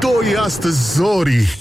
doi astăzi, Zori!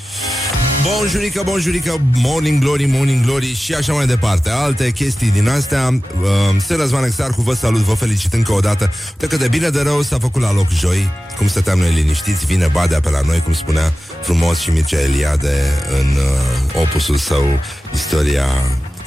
Bonjurică, bonjurică, morning glory, morning glory și așa mai departe. Alte chestii din astea. Uh, Se Răzvan Exarcu, vă salut, vă felicit încă o dată. De cât de bine de rău s-a făcut la loc joi. Cum stăteam noi liniștiți, vine Badea pe la noi, cum spunea frumos și Mircea Eliade în uh, opusul său Istoria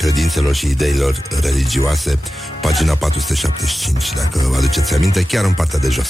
credințelor și ideilor religioase, pagina 475, dacă vă aduceți aminte, chiar în partea de jos.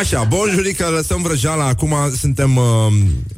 Așa, bonjurică, lăsăm vrăjeala, acum suntem, uh,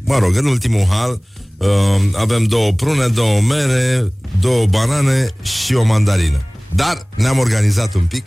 mă rog, în ultimul hal, uh, avem două prune, două mere, două banane și o mandarină. Dar ne-am organizat un pic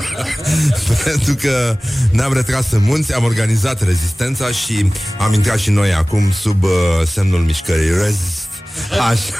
Pentru că ne-am retras în munți Am organizat rezistența Și am intrat și noi acum Sub uh, semnul mișcării Resist Așa.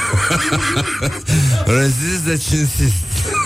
Rezist de ce insist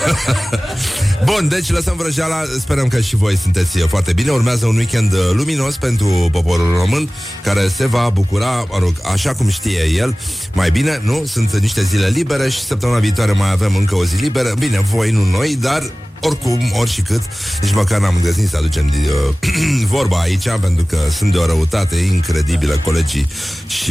Bun, deci lăsăm vrăjeala Sperăm că și voi sunteți foarte bine. Urmează un weekend uh, luminos pentru poporul român Care se va bucura, mă rog, așa cum știe el Mai bine, nu? Sunt niște zile libere Și săptămâna viitoare mai avem încă o zi liberă. Bine, voi, nu noi, dar oricum, oricât, nici măcar n-am îndrăznit să aducem uh, vorba aici, pentru că sunt de o răutate incredibilă colegii și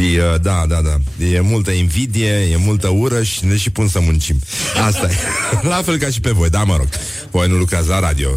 uh, da, da, da, e multă invidie, e multă ură și ne și pun să muncim. Asta e. La fel ca și pe voi, da, mă rog. Voi nu lucrați la radio,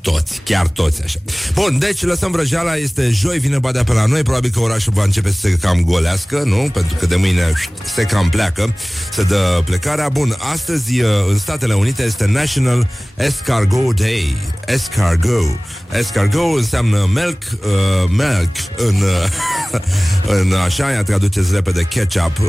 toți, chiar toți așa. Bun, deci lăsăm vrăjeala, este joi, vine badea pe la noi, probabil că orașul va începe să se cam golească, nu? Pentru că de mâine se cam pleacă, se dă plecarea. Bun, astăzi uh, în Statele Unite este National Escargot Day. Escargot. Escargot înseamnă milk, uh, milk în, uh, în așa, ia traduceți repede ketchup uh,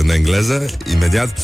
în engleză, imediat.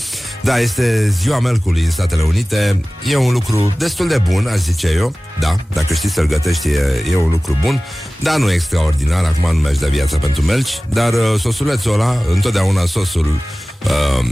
Da, este ziua melcului în Statele Unite. E un lucru destul de bun, aș zice eu. Da, dacă știi să-l gătești, e, e un lucru bun. Dar nu extraordinar, acum nu mergi de viața pentru melci. Dar uh, sosulețul ăla, întotdeauna sosul... Uh,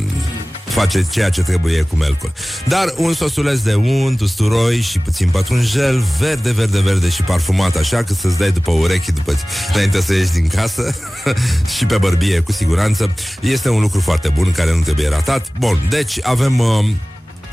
face ceea ce trebuie cu melcul. Dar un sosuleț de unt, usturoi și puțin pătrunjel, verde, verde, verde și parfumat, așa că să-ți dai după urechi după ce, înainte să ieși din casă și pe bărbie, cu siguranță. Este un lucru foarte bun care nu trebuie ratat. Bun, deci avem uh,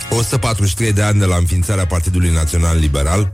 143 de ani de la înființarea Partidului Național Liberal.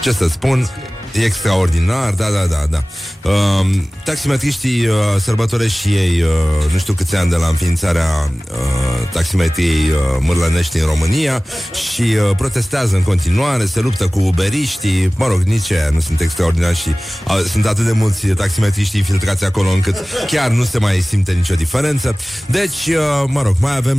Ce să spun, E extraordinar, da, da, da, da. Uh, taximetriștii uh, sărbătoresc și ei, uh, nu știu câți ani de la înființarea uh, taximetriei uh, mârlănești în România și uh, protestează în continuare, se luptă cu uberiștii, mă rog, nici aia nu sunt extraordinari și uh, sunt atât de mulți taximetriști infiltrați acolo încât chiar nu se mai simte nicio diferență. Deci, uh, mă rog, mai avem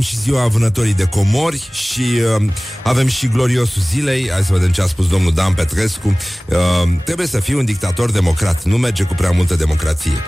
și ziua vânătorii de comori și uh, avem și gloriosul zilei, hai să vedem ce a spus domnul Dan Petrescu, uh, trebuie să fii un dictator democrat. Nu merge cu prea multă democrație.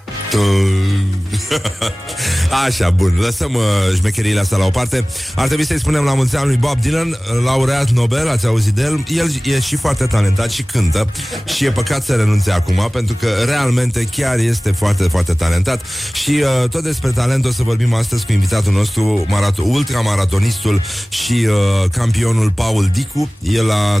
Așa, bun, lăsăm uh, șmecheriile astea la o parte. Ar trebui să-i spunem la mulți ani lui Bob Dylan uh, Laureat Nobel, ați auzit de el. El e și foarte talentat și cântă. Și e păcat să renunțe acum Pentru că realmente chiar este foarte, foarte talentat. Și uh, tot despre talent O să vorbim astăzi cu invitatul nostru marato- Ultramaratonistul și uh, campionul Paul Dicu. El a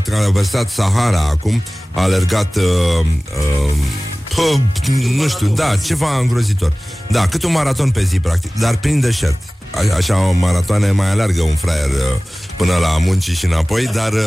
traversat Sahara acum A alergat uh, uh, Pă, nu știu, da, ceva îngrozitor. Da, cât un maraton pe zi, practic, dar prin deșert. A, așa, o maratoane mai alergă un fraier uh, până la muncii și înapoi, dar uh,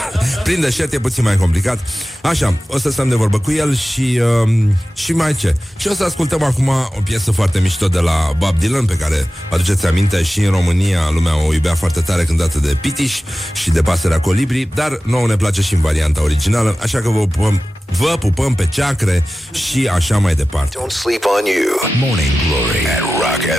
prin deșert e puțin mai complicat. Așa, o să stăm de vorbă cu el și, uh, și mai ce. Și o să ascultăm acum o piesă foarte mișto de la Bob Dylan, pe care, aduceți aminte, și în România lumea o iubea foarte tare cântată de Pitiș și de Pasărea Colibri, dar nouă ne place și în varianta originală, așa că vă pupăm Vă pupăm pe ceacre și așa mai departe. Don't sleep on you. Morning Glory at Rock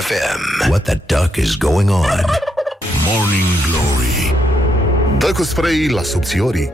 FM. What the duck is going on? Morning Glory. Dă cu spray la subțiorii.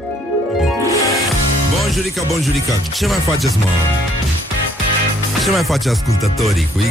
Bonjurica, bonjurica, ce mai faceți, mă? Ce mai face ascultătorii cu Y?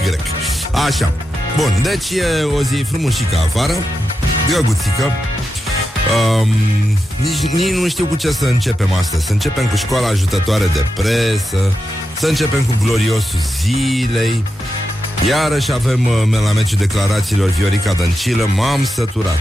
Așa. Bun, deci e o zi frumușică afară, drăguțică, Um, nici, nici nu știu cu ce să începem astăzi. Să începem cu școala ajutătoare de presă, să începem cu gloriosul zilei. Iarăși avem uh, la meciul declarațiilor Viorica Dăncilă. M-am săturat.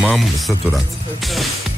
M-am săturat.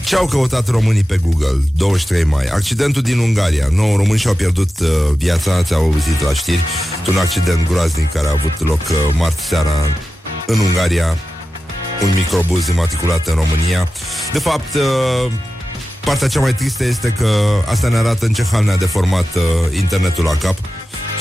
Ce au căutat românii pe Google 23 mai? Accidentul din Ungaria 9 români și-au pierdut uh, viața Ați auzit la știri Un accident groaznic care a avut loc uh, marți seara În Ungaria un microbuz imatriculat în România. De fapt, uh, partea cea mai tristă este că asta ne arată în ce hal ne-a deformat uh, internetul la cap.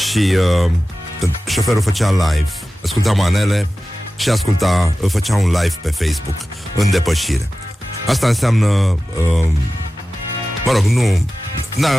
și uh, când șoferul făcea live, asculta manele și asculta, făcea un live pe Facebook în depășire. Asta înseamnă, uh, mă rog, nu, na,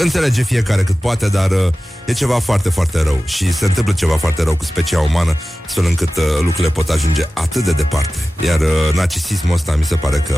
înțelege fiecare cât poate, dar uh, e ceva foarte, foarte rău și se întâmplă ceva foarte rău cu specia umană, astfel încât uh, lucrurile pot ajunge atât de departe. Iar uh, narcisismul ăsta mi se pare că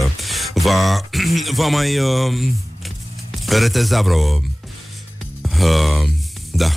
va, va mai uh, reteza vreo... Uh, da.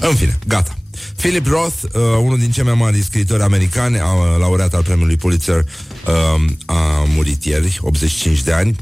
În fine, gata. Philip Roth, uh, unul din cei mai mari scriitori americani, a, laureat al premiului Pulitzer, uh, a murit ieri, 85 de ani.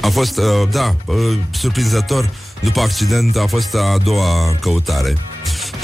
A fost, uh, da, uh, surprinzător, după accident a fost a doua căutare.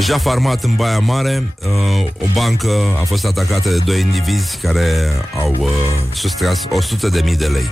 Jaf armat în Baia Mare, uh, o bancă a fost atacată de doi indivizi care au uh, sustras 100 de mii de lei.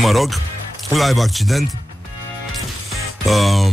Mă rog, live accident. Uh,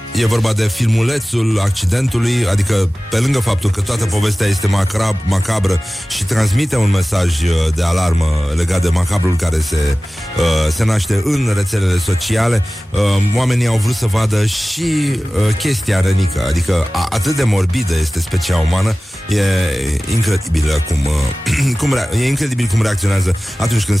E vorba de filmulețul accidentului, adică pe lângă faptul că toată povestea este macrab, macabră și transmite un mesaj uh, de alarmă legat de macabrul care se, uh, se naște în rețelele sociale, uh, oamenii au vrut să vadă și uh, chestia rănică, adică a, atât de morbidă este specia umană, e incredibil cum, uh, cum rea- e incredibil cum reacționează atunci când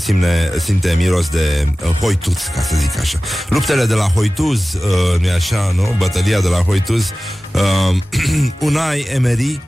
simte, simte miros de uh, hoituț, ca să zic așa. Luptele de la hoituz, uh, nu-i așa, nu? Bătălia de la Hoituz, uh, Unai Emery,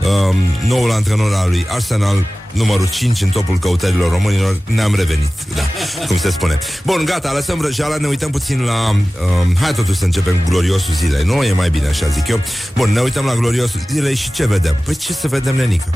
uh, noul antrenor al lui Arsenal, numărul 5 în topul căutărilor românilor, ne-am revenit, da, cum se spune. Bun, gata, lăsăm vrăjeala, ne uităm puțin la... Uh, hai totuși să începem gloriosul zilei, nu? E mai bine așa, zic eu. Bun, ne uităm la gloriosul zilei și ce vedem? Păi ce să vedem, nenică?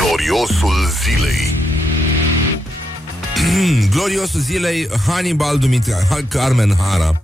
Gloriosul zilei. gloriosul zilei, Hannibal Dumitru, Carmen Hara,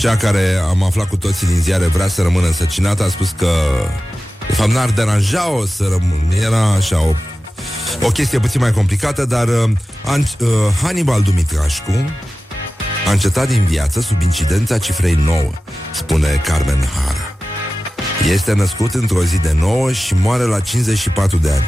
cea care am aflat cu toții din ziare vrea să rămână însăcinată, a spus că de fapt n-ar deranja-o să rămână. Era așa o, o chestie puțin mai complicată, dar uh, an, uh, Hannibal Dumitrașcu a încetat din viață sub incidența cifrei 9, spune Carmen Hara. Este născut într-o zi de 9 și moare la 54 de ani.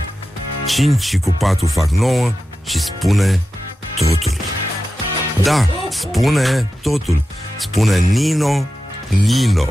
5 cu 4 fac 9 și spune totul. Da, spune totul. Spune Nino, Nino.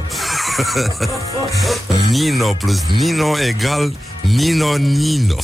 Nino plus Nino egal Nino, Nino.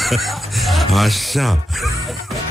Așa.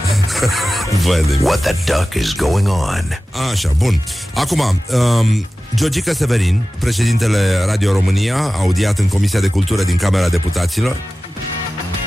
Băi de What the duck is going on? Așa, bun. Acum, um, Georgica Severin, președintele Radio România, audiat în Comisia de Cultură din Camera Deputaților.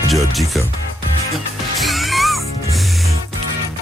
Georgica.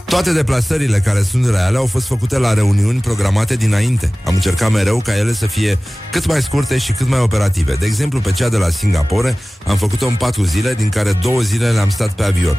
Toate deplasările care sunt reale au fost făcute la reuniuni programate dinainte. Am încercat mereu ca ele să fie cât mai scurte și cât mai operative. De exemplu, pe cea de la Singapore am făcut-o în patru zile, din care două zile le-am stat pe avion.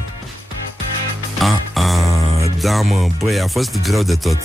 A, a, da, mă, băi, a fost greu de tot.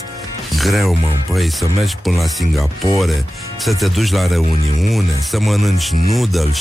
Greu, mă, băi, să mergi până la Singapore, să te duci la reuniune, să mănânci noodles.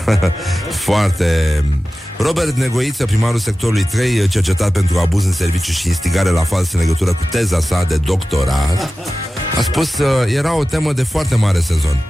Foarte... Robert Negoiță, primarul sectorului 3, cercetat pentru abuz în serviciu și instigare la fals în legătură cu teza sa de doctorat, a spus că era o temă de foarte mare sezon.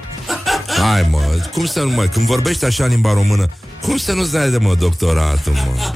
Hai mă, cum să nu mă, când vorbești așa în limba română, cum să nu-ți dai de mă doctoratul, mă?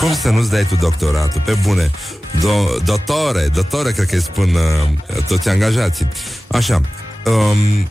Cum să nu-ți dai tu doctoratul? Pe bune, Do- doctore, doctore, cred că îi spun uh, toți angajații. Așa, um,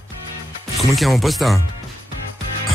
cum îl cheamă pe ăsta?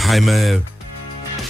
Jaime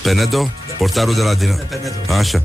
Penedo? Portarul de la Dinamo. Așa.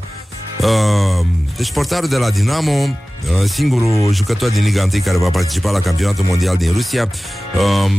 Uh, deci portarul de la Dinamo, uh, singurul jucător din Liga 1 care va participa la campionatul mondial din Rusia, uh,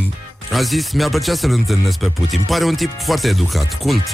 a zis, mi-ar plăcea să-l întâlnesc pe Putin. Pare un tip foarte educat, cult.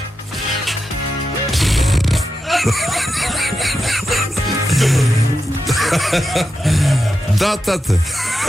da, tată.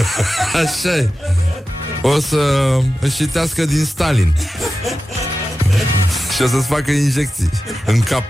Așa e. O să își citească din Stalin. Și o să-ți facă injecții în cap.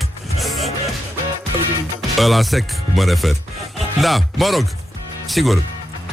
La sec, mă refer. Da, mă rog, sigur,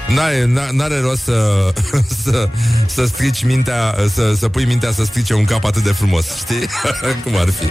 N-are, n-are rost să, să, să strici mintea să, să pui mintea să strice un cap atât de frumos Știi? Cum ar fi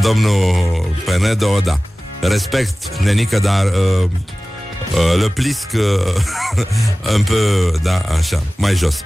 Domnul Penedo, da Respect, nenică, dar uh, uh, Le plisc uh, Un peu, da, așa, mai jos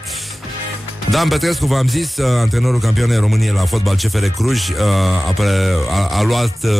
Dan Petrescu, v-am zis, uh, antrenorul campionei României la fotbal CFR Cluj uh, a, pre, a, a luat uh,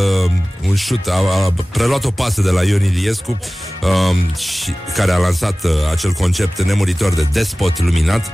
un șut, a, a preluat o pasă de la Ion Iliescu uh, și, care a lansat uh, acel concept nemuritor de despot luminat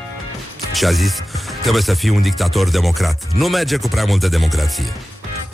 și a zis trebuie să fii un dictator democrat. Nu merge cu prea multă democrație.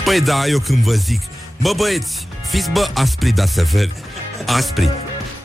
Păi da, eu când vă zic, bă băieți, fiți bă aspri, dar severi. Aspri.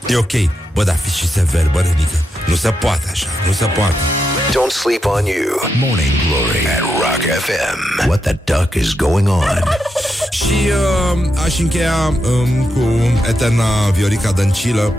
E ok. Bă, dar fiți și severi, bă, Renică. Nu se poate așa, nu se poate. Don't sleep on you. Morning Glory at Rock FM. What the duck is going on? Și uh, aș încheia um, cu eterna Viorica Dăncilă,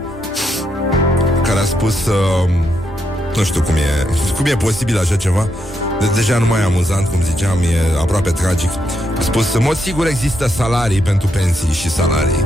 care a spus, uh, nu știu cum e, cum e posibil așa ceva, de- deja nu mai e amuzant, cum ziceam, e aproape tragic. A spus, în mod sigur există salarii pentru pensii și salarii.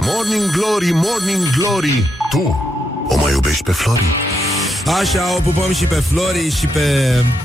Morning Glory, Morning Glory Tu o mai iubești pe Flori? Așa, o pupăm și pe Flori și pe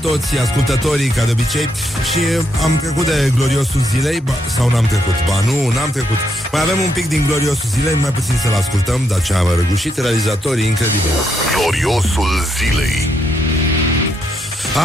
toți ascultătorii, ca de obicei Și am trecut de gloriosul zilei ba, Sau n-am trecut? Ba nu, n-am trecut Mai avem un pic din gloriosul zilei Mai puțin să-l ascultăm, dar ce am răgușit Realizatorii incredibili Gloriosul zilei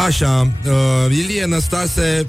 Așa, uh, Ilie Năstase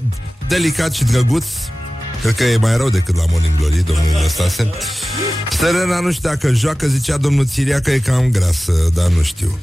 Delicat și drăguț Cred că e mai rău decât la Morning Glory, domnul Năstase. Serena nu știa că joacă Zicea domnul Țiria că e cam grasă Dar nu știu.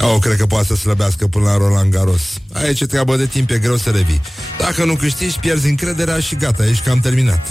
Oh, cred că poate să slăbească până la Roland Garros. Aici e treabă de timp, e greu să revii. Dacă nu câștigi, pierzi încrederea și gata, ești cam terminat.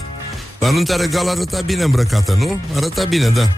La nunta regală arăta bine îmbrăcată, nu? Arăta bine, da.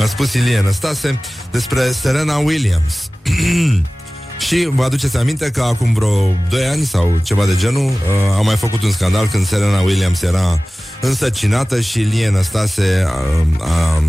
A spus Ilie Năstase despre Serena Williams Și vă aduceți aminte că acum vreo 2 ani sau ceva de genul uh, a mai făcut un scandal când Serena Williams era însăcinată și Lie Năstase uh, uh,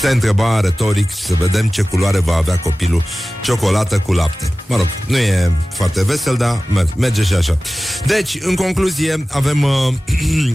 se întreba retoric să vedem ce culoare va avea copilul ciocolată cu lapte. Mă rog, nu e foarte vesel, dar mer- merge și așa. Deci, în concluzie, avem uh,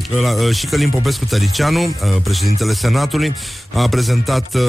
la, uh, și Călim Popescu Tăricianu, uh, președintele Senatului, a prezentat uh,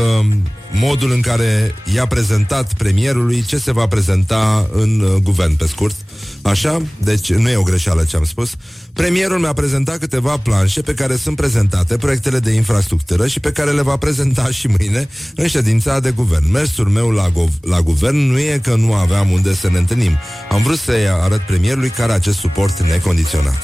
modul în care i-a prezentat premierului ce se va prezenta în uh, guvern, pe scurt. Așa? Deci nu e o greșeală ce am spus. Premierul mi-a prezentat câteva planșe pe care sunt prezentate proiectele de infrastructură și pe care le va prezenta și mâine în ședința de guvern. Mersul meu la, gov- la guvern nu e că nu aveam unde să ne întâlnim. Am vrut să-i arăt premierului care acest suport necondiționat.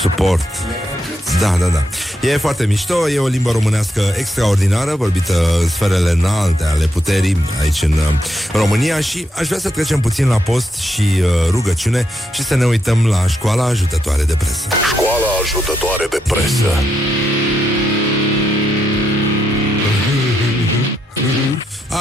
Suport. Da, da, da. E foarte mișto, e o limbă românească extraordinară, vorbită în sferele înalte ale puterii aici în uh, România și aș vrea să trecem puțin la post și uh, rugăciune și să ne uităm la școala ajutătoare de presă. Școala ajutătoare de presă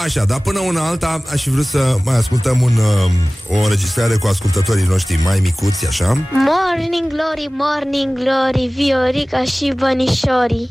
Așa, dar până una alta aș fi vrut să mai ascultăm un, uh, o înregistrare cu ascultătorii noștri mai micuți, așa. Morning glory, morning glory, Viorica și bănișorii.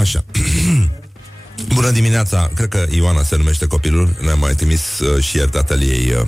Așa. Bună dimineața, cred că Ioana se numește copilul Ne-a mai trimis uh, și ieri tatăl ei uh,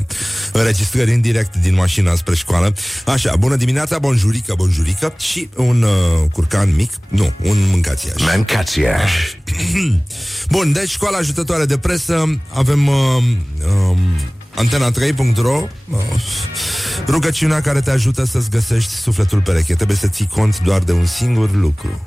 Înregistrări în direct din mașina spre școală Așa, bună dimineața, bonjurică, bonjurică Și un uh, curcan mic Nu, un mâncațiaș Mancațiaș. Bun, deci școala ajutătoare de presă Avem uh, um, Antena3.ro uh, Rugăciunea care te ajută să-ți găsești sufletul pereche Trebuie să ții cont doar de un singur lucru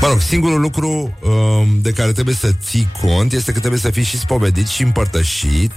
Mă rog, singurul lucru um, de care trebuie să ții cont este că trebuie să fii și spovedit și împărtășit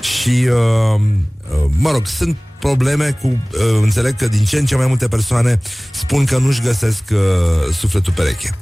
și, um, uh, mă rog, sunt probleme cu, uh, înțeleg că din ce în ce mai multe persoane spun că nu-și găsesc uh, sufletul pereche.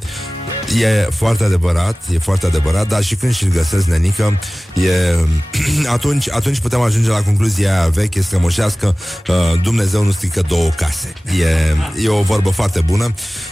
E foarte adevărat, e foarte adevărat, dar și când și-l găsesc nenică, e, atunci, atunci putem ajunge la concluzia aia veche, strămoșească, uh, Dumnezeu nu strică două case. E, e o vorbă foarte bună.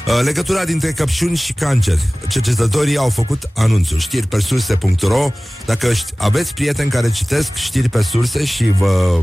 Uh, legătura dintre căpșuni și cancer. Cercetătorii au făcut anunțuri. Știri pe surse.ro Dacă ști- aveți prieteni care citesc știri pe surse și vă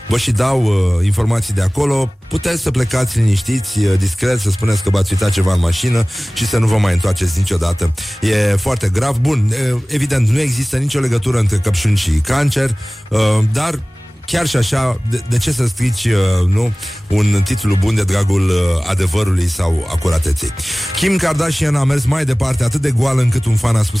vă și dau uh, informații de acolo, puteți să plecați liniștiți, uh, discret, să spuneți că v-ați uitat ceva în mașină și să nu vă mai întoarceți niciodată. E foarte grav. Bun, uh, evident, nu există nicio legătură între căpșuni și cancer, uh, dar chiar și așa, de, de ce să strici, uh, nu, un titlu bun de dragul uh, adevărului sau acurateței. Kim Kardashian a mers mai departe, atât de goală încât un fan a spus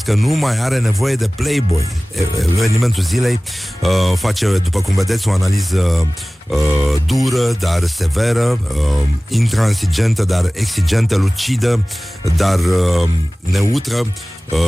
că nu mai are nevoie de Playboy. Evenimentul zilei uh, face, după cum vedeți, o analiză uh, dură, dar severă, uh, intransigentă, dar exigentă, lucidă, dar uh, neutră, uh,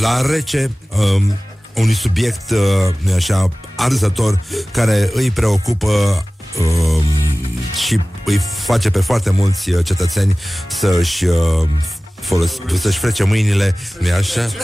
la rece, uh, unui subiect, uh, așa, arzător, care îi preocupă uh, și îi face pe foarte mulți uh, cetățeni să-și uh, folos, să-și frece mâinile, nu așa?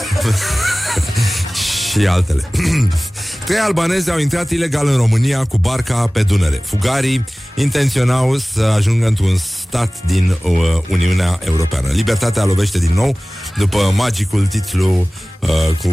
și altele. Trei albanezi au intrat ilegal în România cu barca pe Dunăre. Fugarii intenționau să ajungă într-un stat din uh, Uniunea Europeană. Libertatea lovește din nou după magicul titlu uh, cu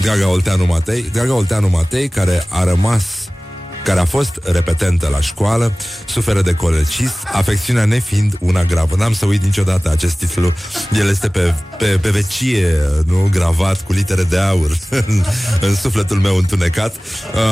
Draga Olteanu Matei. Draga Olteanu Matei, care a rămas care a fost repetentă la școală, suferă de colecist, afecțiunea nefiind una gravă. N-am să uit niciodată acest titlu. El este pe, pe, pe vecie, nu gravat cu litere de aur în, în sufletul meu întunecat.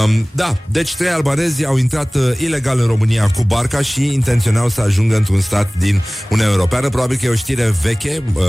Um, da, deci trei albanezi au intrat uh, ilegal în România cu barca și intenționau să ajungă într-un stat din Uniunea Europeană. Probabil că e o știre veche, uh,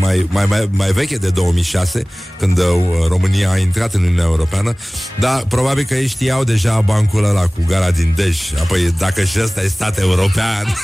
mai, mai, mai, mai veche de 2006, când uh, România a intrat în Uniunea Europeană, dar probabil că ei știau deja bancul bancul ăla cu gara din Dej. Apoi dacă și ăsta e stat european.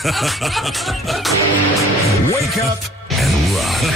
Wake up and rock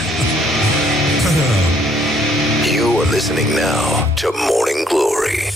You are listening now to Morning Glory.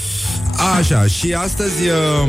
Așa, și astăzi uh,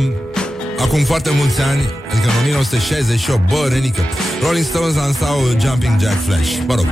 Acum foarte mulți ani Adică în 1968 Bă, Renică Rolling Stones lansau Jumping Jack Flash. Mă rog,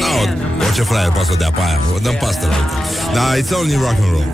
da, orice fraier poate să dea pe aia O dăm pastă la altă. Da, it's only rock and roll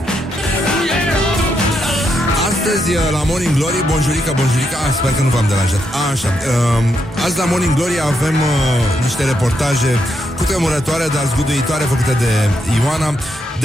Astăzi uh, la Morning Glory, bonjurica, bonjurica ah, Sper că nu v-am deranjat Așa, uh, azi la Morning Glory avem uh, niște reportaje cu tremurătoare, dar zguduitoare făcute de Ioana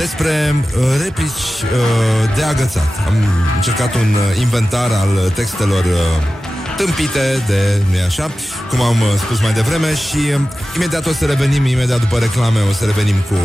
despre uh, replici uh, de agățat. Am încercat un uh, inventar al textelor uh, tâmpite de, nu așa, cum am uh, spus mai devreme și uh, imediat o să revenim, imediat după reclame, o să revenim cu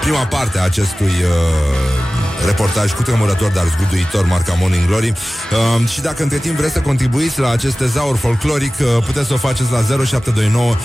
prima parte a acestui uh, reportaj cu tremurător, dar zguduitor, marca Morning Glory. Uh, și dacă între timp vreți să contribuiți la acest tezaur folcloric, uh, puteți să o faceți la 0729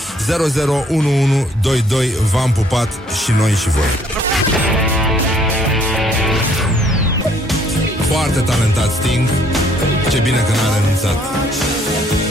001122. V-am pupat și noi și voi. Foarte talentat Sting. Ce bine că n-a renunțat.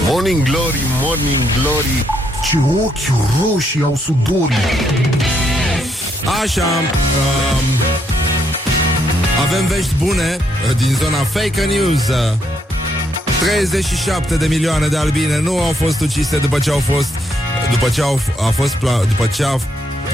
Morning Glory, Morning Glory, ce ochi roșii au sudorii. Așa, um, avem vești bune uh, din zona fake news. 37 uh, de milioane de albine nu au fost ucise după ce au fost după ce au a fost pla, după ce a,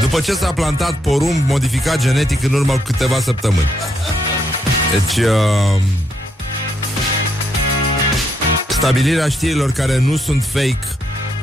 după ce s-a plantat porumb modificat genetic în urmă câteva săptămâni. Deci uh, stabilirea știrilor care nu sunt fake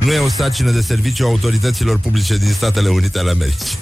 nu e o sarcină de serviciu autorităților publice din Statele Unite ale Americii.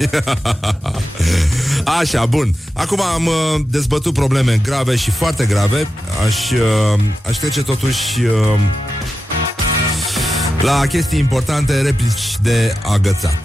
Așa, bun. Acum am uh, dezbătut probleme grave și foarte grave. Aș, uh, aș trece totuși uh, la chestii importante, replici de agățat.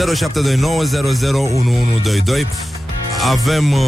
Um, 0729 Avem uh,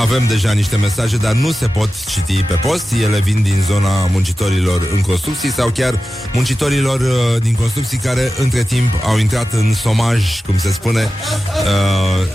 avem deja niște mesaje, dar nu se pot citi pe post. Ele vin din zona muncitorilor în construcții sau chiar muncitorilor uh, din construcții care între timp au intrat în somaj, cum se spune, uh,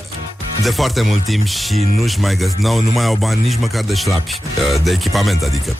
de foarte mult timp și nu-și mai găs- nu, nu mai au bani nici măcar de șlapi, uh, de echipament, adică.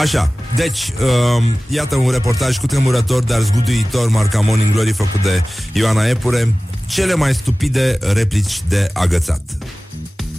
Așa, deci, uh, iată un reportaj cu tremurător, dar zguduitor, marca Morning Glory, făcut de Ioana Epure, cele mai stupide replici de agățat.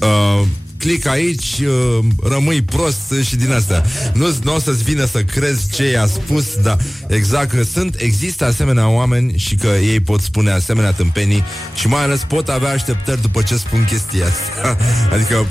Uh, click aici, uh, rămâi prost și din astea. Nu, nu o să-ți vină să crezi ce i-a spus, dar exact că sunt, există asemenea oameni și că ei pot spune asemenea tâmpenii și mai ales pot avea așteptări după ce spun chestia asta. adică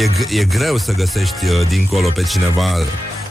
e, e greu să găsești uh, dincolo pe cineva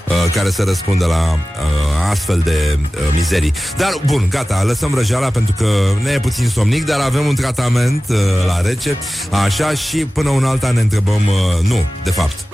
uh, care să răspundă la uh, astfel de uh, mizerii. Dar, bun, gata, lăsăm răjeala pentru că ne e puțin somnic, dar avem un tratament uh, la rece, așa, și până un alta ne întrebăm, uh, nu, de fapt.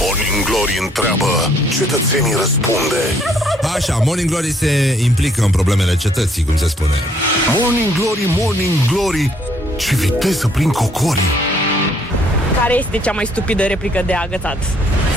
Morning Glory întreabă, cetățenii răspunde. Așa, Morning Glory se implică în problemele cetății, cum se spune. Morning Glory, Morning Glory, ce viteză prin cocorii. Care este cea mai stupidă replică de agățat?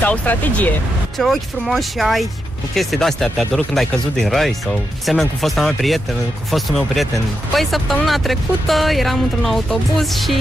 Sau strategie? Ce ochi frumoși ai! Cu chestii de-astea, te-a durut când ai căzut din rai sau semen cu fosta mea prieten, cu fostul meu prieten. Păi săptămâna trecută eram într-un autobuz și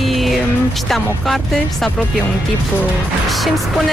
mm, citeam o carte și se apropie un tip uh, și îmi spune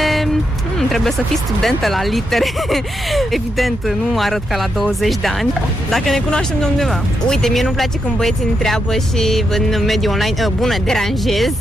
"Mm, trebuie să fii studentă la litere. Evident, nu arăt ca la 20 de ani. Dacă ne cunoaștem de undeva. Uite, mie nu-mi place când băieții întreabă și în mediul online, uh, bună, deranjez.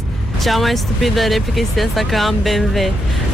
Cea mai stupidă replică este asta că am BMW.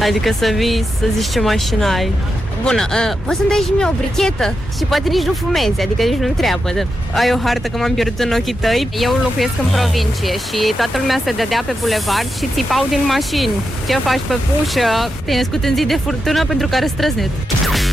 Adică să vii să zici ce mașină ai. Bună, uh, poți să-mi dai și mie o brichetă? Și poate nici nu fumezi, adică nici nu întreabă. Da. Ai o hartă că m-am pierdut în ochii tăi. Eu locuiesc în provincie și toată lumea se dădea pe bulevard și țipau din mașini. Ce faci pe pușă? Te-ai născut în zi de furtună pentru care străznet.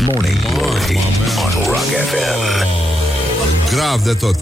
Morning Glory on Rock FM. Grav de tot.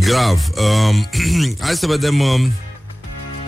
Grav. Um, hai să vedem um,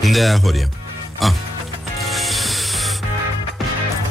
unde e Horia. Ah.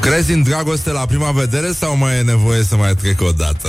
Crezi în dragoste la prima vedere sau mai e nevoie să mai trec o dată?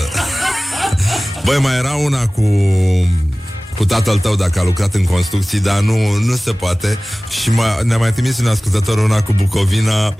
Băi, mai era una cu cu tatăl tău dacă a lucrat în construcții, dar nu, nu se poate. Și mai, ne-a mai trimis un ascultător una cu Bucovina.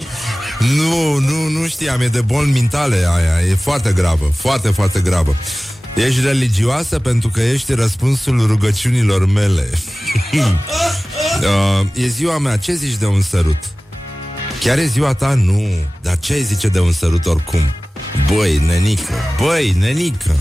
Nu, nu, nu știam, e de boli mentale aia, e foarte gravă, foarte, foarte gravă. Ești religioasă pentru că ești răspunsul rugăciunilor mele. uh, e ziua mea, ce zici de un sărut? Chiar e ziua ta? Nu. Dar ce ai zice de un sărut oricum? Băi, nenică, băi, nenică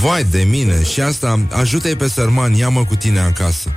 Vai de mine Și asta, ajută-i pe sărman Ia-mă cu tine acasă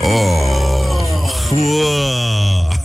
Oh, uah.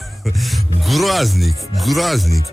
Groaznic, groaznic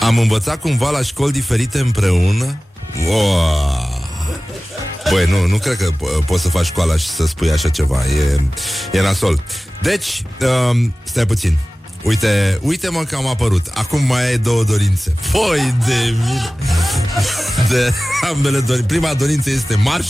Am învățat cumva la școli diferite împreună oh. Băi, nu, nu cred că po- poți să faci școala și să spui așa ceva E, e nasol Deci, um, stai puțin Uite, uite-mă că am apărut. Acum mai ai două dorințe. Foi de mine. De ambele dorințe. Prima dorință este marș,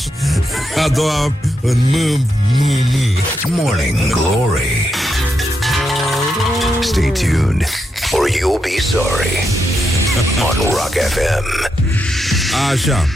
a doua în m, m, m. Morning Glory. Stay tuned or you'll be sorry on Rock FM. Așa.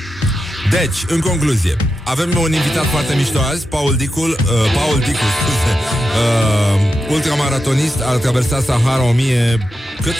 Deci, în concluzie, avem un invitat foarte mișto azi, Paul Dicul, uh, Paul Dicul, scuze, uh, ultramaratonist, a traversat Sahara 1000, cât?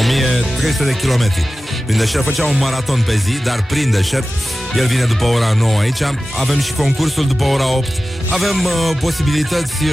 1300 de kilometri. Prin deșert făcea un maraton pe zi, dar prin deșert, el vine după ora 9 aici, avem și concursul după ora 8, avem uh, posibilități uh,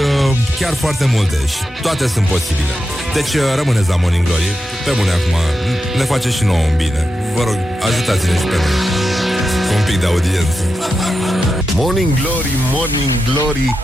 chiar foarte multe și toate sunt posibile. Deci uh, rămâneți la Morning Glory, pe bune acum, ne face și nouă un bine. Vă rog, ajutați-ne și pe noi cu un pic de audiență. Morning Glory, Morning Glory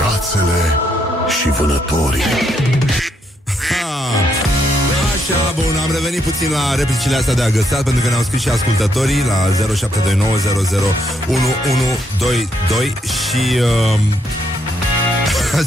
Rațele și vânătorii Așa, bun, am revenit puțin la replicile astea de agăsat Pentru că ne-au scris și ascultătorii La 0729001122 Și uh,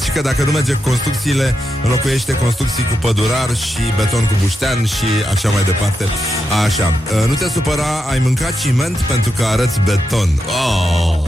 Și că dacă nu merge construcțiile Înlocuiește construcții cu pădurar Și beton cu buștean Și așa mai departe Așa, uh, nu te supăra Ai mâncat ciment pentru că arăți beton Oh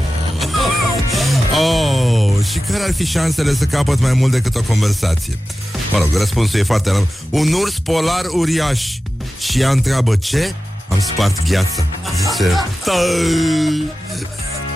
Oh, și care ar fi șansele să capăt mai mult decât o conversație? Mă rog, răspunsul e foarte lung. Un urs polar uriaș Și ea întreabă ce? Am spart gheața Zice "Tăi,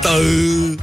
tăi."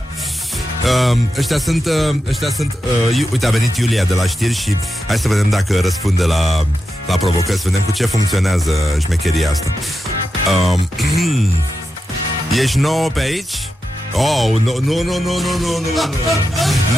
Uh, ăștia sunt, uh, ăștia sunt uh, iu- Uite, a venit Iulia de la știri Și hai să vedem dacă răspunde la, la provocări Să vedem cu ce funcționează șmecheria asta uh, Ești nouă pe aici? Oh, nu, nu, nu, nu, nu, nu, nu, nu.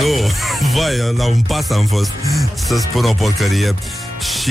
Nu, vai, la un pas am fost să spun o porcărie. Și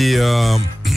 uh,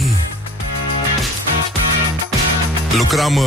lucram, uh,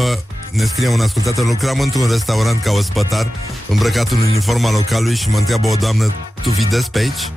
ne scrie un ascultător, lucram într-un restaurant ca ospătar, îmbrăcat în uniforma localului și mă întreabă o doamnă, tu videzi pe aici?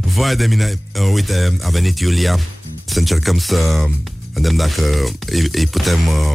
Vai de mine, uh, uite, a venit Iulia să încercăm să vedem dacă îi, îi putem uh,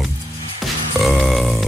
uh,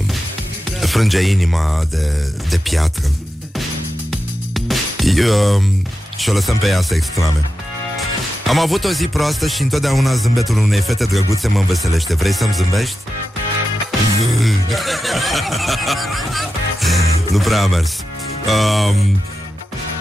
frânge inima de, de piatră. Uh, și o lăsăm pe ea să exclame. Am avut o zi proastă și întotdeauna zâmbetul unei fete drăguțe mă înveselește. Vrei să-mi zâmbești? nu prea a mers. Um,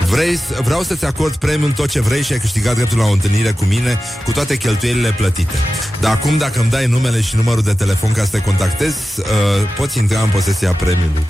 Vrei, vreau să-ți acord premiul tot ce vrei și ai câștigat dreptul la o întâlnire cu mine cu toate cheltuielile plătite. Dar acum, dacă îmi dai numele și numărul de telefon ca să te contactezi, uh, poți intra în posesia premiului.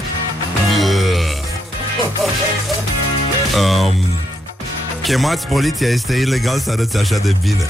Um, Chemați poliția, este ilegal să arăți așa de bine.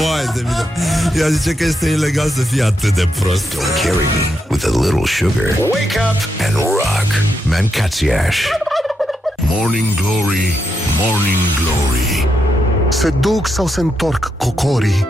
Vai de mine. Ea zice că este ilegal să fii atât de prost. Don't carry me with a little sugar. Wake up and rock. Mancațiaș. Morning Glory, Morning Glory. Se duc sau se întorc cocorii?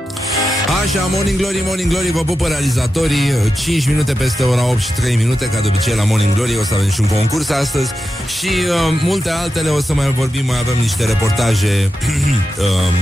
Așa, Morning Glory, Morning Glory, vă pupă realizatorii. 5 minute peste ora 8 și 3 minute Ca de obicei la Morning Glory o să avem și un concurs astăzi. Și uh, multe altele o să mai vorbim Mai avem niște reportaje uh,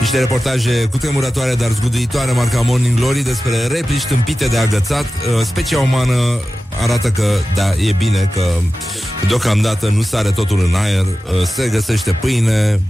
Niște reportaje cu tremurătoare Dar zguduitoare marca Morning Glory Despre replici tâmpite de agățat. Uh, Specia umană arată că Da, e bine că Deocamdată nu sare totul în aer. Uh, Se găsește pâine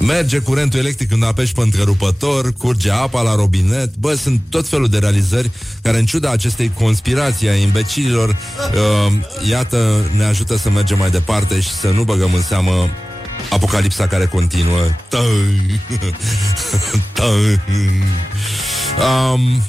Merge curentul electric când apeși pe întrerupător, curge apa la robinet. Bă, sunt tot felul de realizări care, în ciuda acestei conspirații a imbecililor, uh, iată, ne ajută să mergem mai departe și să nu băgăm în seamă apocalipsa care continuă. um,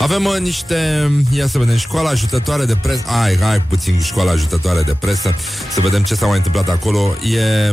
avem uh, niște, ia să vedem, școala ajutătoare de presă. Hai, hai puțin școala ajutătoare de presă, să vedem ce s-a mai întâmplat acolo. E,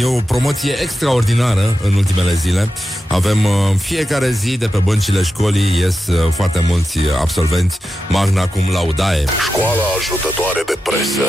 e o promoție extraordinară în ultimele zile. Avem uh, fiecare zi de pe băncile școlii ies uh, foarte mulți absolvenți magna cum laudae. Școala ajutătoare de presă.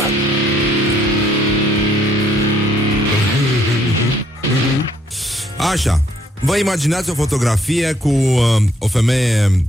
Așa, vă imaginați o fotografie cu uh, o femeie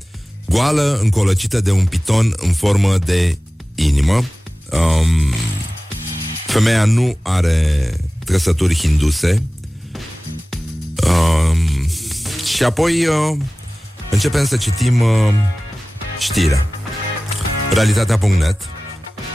goală, încolăcită de un piton în formă de inimă. Um, femeia nu are trăsături hinduse. Um, și apoi uh, începem să citim uh, știrea. Realitatea.net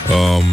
um,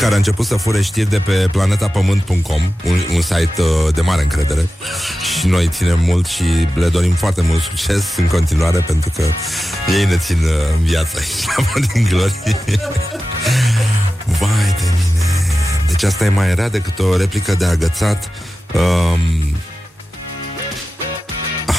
care a început să fure știri de pe planetapământ.com, un, un site uh, de mare încredere și noi ținem mult și le dorim foarte mult succes în continuare pentru că ei ne țin uh, în viață aici la Morning Glory. Vai de mine! Deci asta e mai rea decât o replică de agățat. Um,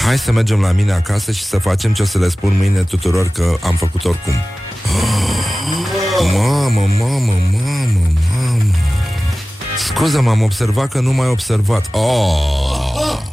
hai să mergem la mine acasă și să facem ce o să le spun mâine tuturor că am făcut oricum. Mamă, mamă, mamă, mamă Scuză, m-am observat că nu m-ai observat oh.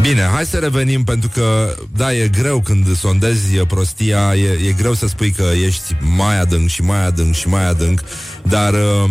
Bine, hai să revenim pentru că Da, e greu când sondezi prostia e, e greu să spui că ești mai adânc și mai adânc și mai adânc Dar uh,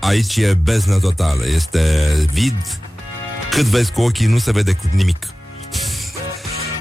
aici e beznă totală Este vid Cât vezi cu ochii nu se vede cu nimic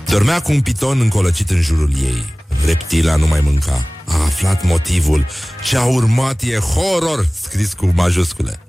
Dormea cu un piton încolăcit în jurul ei Reptila nu mai mânca. A aflat motivul. Ce a urmat e horror, scris cu majuscule.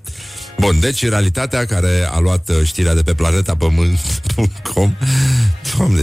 Bun, deci realitatea care a luat uh, știrea de pe planeta pământ.com Doamne,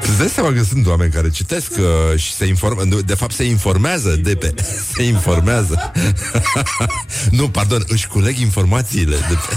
Îți dai seama că sunt oameni care citesc uh, și se informează, de fapt se informează de pe, se informează. nu, pardon, își culeg informațiile de pe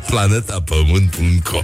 planetapământ.com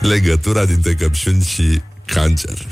Legătura dintre căpșuni și cancer.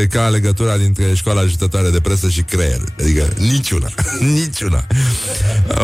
E ca legătura dintre școala ajutătoare de presă și creier. Adică niciuna Niciuna.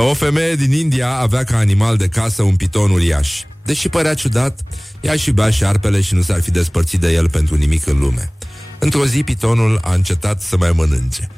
O femeie din India avea ca animal de casă un piton uriaș. Deși părea ciudat Ea și bea șarpele și nu s-ar fi despărțit de el pentru nimic în lume. Într-o zi pitonul a încetat să mai mănânce.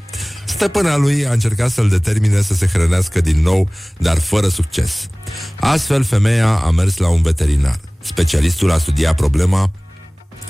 Stăpâna lui a încercat să-l determine să se hrănească din nou, dar fără succes. Astfel, femeia a mers la un veterinar. Specialistul a studiat problema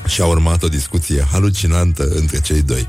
și a urmat o discuție halucinantă între cei doi.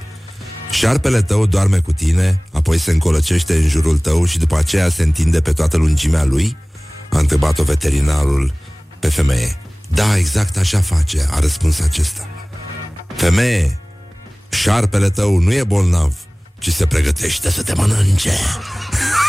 Șarpele tău doarme cu tine, apoi se încolăcește în jurul tău și după aceea se întinde pe toată lungimea lui? A întrebat-o veterinarul pe femeie. Da, exact așa face, a răspuns acesta. Femeie, șarpele tău nu e bolnav, ci se pregătește să te mănânce.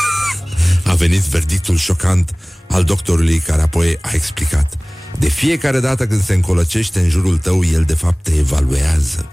a venit verdictul șocant al doctorului care apoi a explicat. De fiecare dată când se încolăcește în jurul tău, el de fapt te evaluează.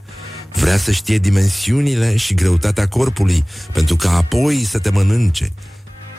Vrea să știe dimensiunile și greutatea corpului, pentru că apoi să te mănânce.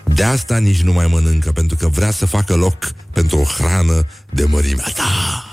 De asta nici nu mai mănâncă, pentru că vrea să facă loc pentru o hrană de mărimea ta.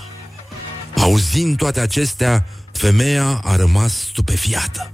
Auzind toate acestea, femeia a rămas stupefiată.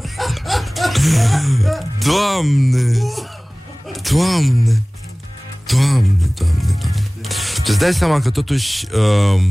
Doamne! Doamne! Doamne, doamne, doamne. îți dai seama că totuși uh,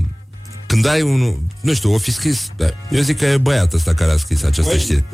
când ai unul, nu știu, o fi scris, da, eu zic că e băiatul ăsta care a scris această știre.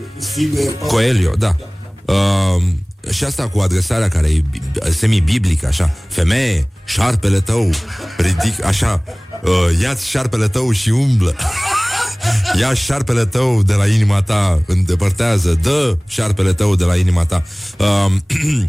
Coelho, da. Uh, și asta cu adresarea care e bi- semi-biblică, așa. Femeie, șarpele tău, ridic, așa, uh, ia-ți șarpele tău și umblă. Ia șarpele tău de la inima ta, îndepărtează, dă șarpele tău de la inima ta. Uh,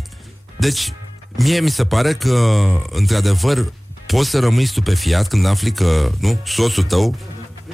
deci, mie mi se pare că, într-adevăr, poți să rămâi stupefiat când afli că, nu, soțul tău,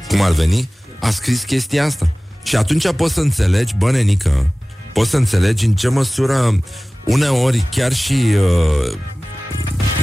cum ar veni, a scris chestia asta. Și atunci poți să înțelegi, bă, nenică, poți să înțelegi în ce măsură uneori chiar și uh,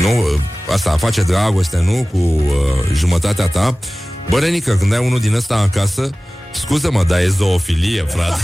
nu, uh, asta face dragoste, nu, cu uh, jumătatea ta. Bă, nenică, când ai unul din ăsta acasă, scuză-mă, dar e zoofilie, frate.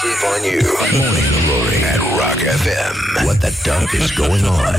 Sleep on you. Morning Glory at Rock FM. What the duck is going on?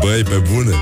Băi, pe bune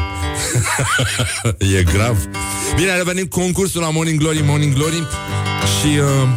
E grav Bine, revenim cu concursul la Morning Glory Morning Glory Și, uh,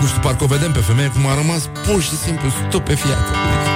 nu știu, parcă o vedem pe femeie Cum a rămas pur și simplu stupefiată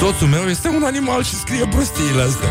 Soțul meu este un animal și scrie prostiile astea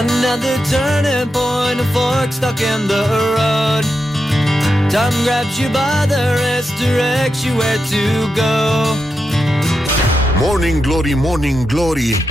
Another turning point, a fork stuck in the road. Time grabs you by the wrist, directs you where to go. Morning Glory, Morning Glory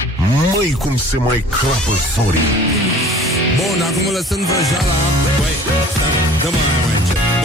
Măi cum se mai crapă zorii Bun, acum lăsând vrăjeala Băi, stai mă, dă-mă aia mai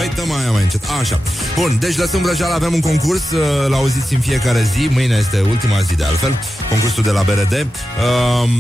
încet Băi, dă-mă aia mai încet, așa. Bun, deci lăsând vrăjeala, avem un concurs uh, L auziți în fiecare zi, mâine este ultima zi de altfel Concursul de la BRD um,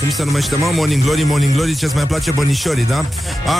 Cum se numește, mă? Morning Glory, Morning Glory Ce-ți mai place bănișorii, da?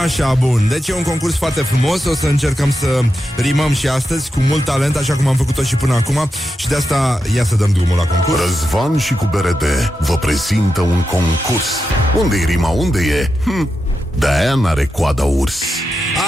Așa, bun, deci e un concurs foarte frumos. O să încercăm să rimăm și astăzi Cu mult talent, așa cum am făcut-o și până acum. Și de asta ia să dăm drumul la concurs. Răzvan și cu BRD vă prezintă un concurs. Unde-i rima, unde e? Hm, de-aia n-are coada urs.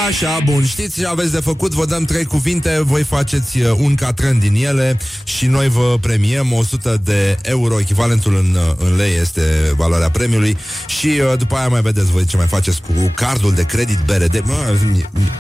Așa, bun, știți ce aveți de făcut Vă dăm trei cuvinte, voi faceți uh, un catren din ele Și noi vă premiem 100 de euro Echivalentul în, uh, în lei este valoarea premiului Și uh, după aia mai vedeți voi ce mai faceți Cu cardul de credit BRD mă, mi- mi-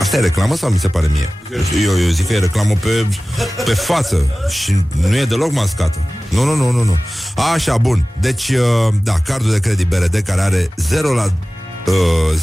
Asta e reclamă sau mi se pare mie? Eu, eu zic că e reclamă pe, pe față Și nu e deloc mascată. Nu, nu, nu, nu, nu. Așa, bun, deci, uh, da, cardul de credit BRD Care are 0 la uh,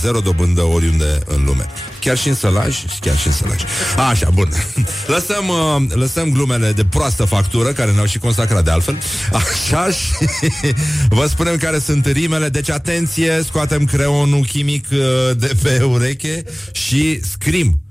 zero dobândă oriunde în lume. Chiar și în sălaj, chiar și în sălaj. Așa, bun. Lăsăm, uh, lăsăm glumele de proastă factură, care ne-au și consacrat de altfel. Așa și vă spunem care sunt rimele. Deci, atenție, scoatem creonul chimic uh, de pe ureche și scrim.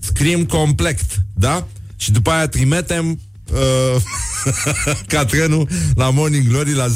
Scrim complet, da? Și după aia trimitem uh, Catrenul la Morning Glory la 0729001122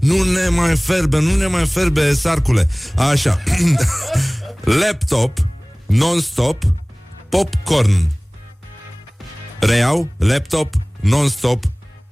Nu ne mai ferbe, nu ne mai ferbe, sarcule. Așa. Laptop Non-stop Popcorn. Reiau? Laptop Non-stop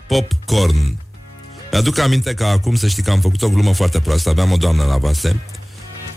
Popcorn. Mi-aduc aminte că acum să știi că am făcut o glumă foarte proastă. Aveam o doamnă la vase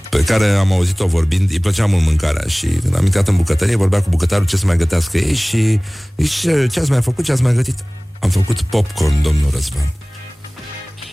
pe care am auzit-o vorbind, îi plăcea mult mâncarea și când am intrat în bucătărie, vorbea cu bucătarul ce să mai gătească ei și zice, ce ați mai făcut, ce ați mai gătit? Am făcut popcorn, domnul Răzvan.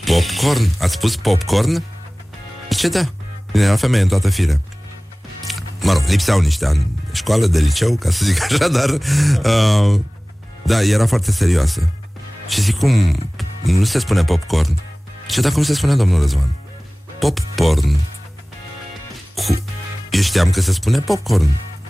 Popcorn? Ați spus popcorn? Ce da? Bine, era femeie în toată firea. Mă rog, lipseau niște ani de școală, de liceu, ca să zic așa, dar uh, da, era foarte serioasă. Și zic, cum, nu se spune popcorn? Ce da, cum se spune, domnul Răzvan? Popcorn. Cu... Eu știam că se spune popcorn.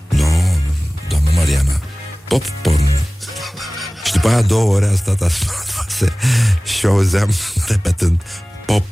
Nu, no, nu, doamnă Mariana. Popcorn. Și după aia două ore a stat asfalt și auzeam repetând pop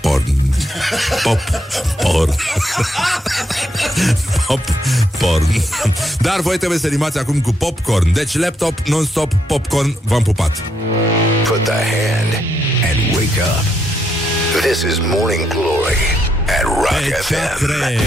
porn. Pop porn. Pop porn. Dar voi trebuie să rimați acum cu popcorn. Deci laptop, non-stop, popcorn, v-am pupat. Put the hand and wake up. This is Morning Glory at Rock FM.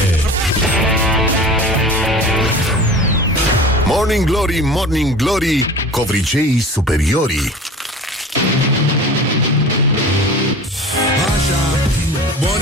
Morning Glory, Morning Glory Covriceii superiorii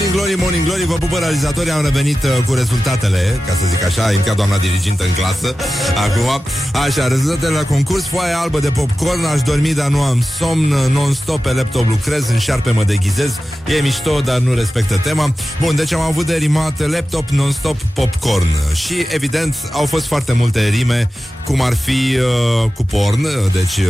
Morning Glory, Morning Glory, vă pupă realizatorii, am revenit uh, cu rezultatele, ca să zic așa, intra doamna dirigintă în clasă. Acum, așa, rezultatele la concurs, foaia albă de popcorn, aș dormi, dar nu am somn, uh, non-stop pe laptop lucrez, în șarpe mă deghizez, e mișto, dar nu respectă tema. Bun, deci am avut de rimat laptop, non-stop, popcorn. Și, evident, au fost foarte multe rime, cum ar fi uh, cu porn, uh, deci uh,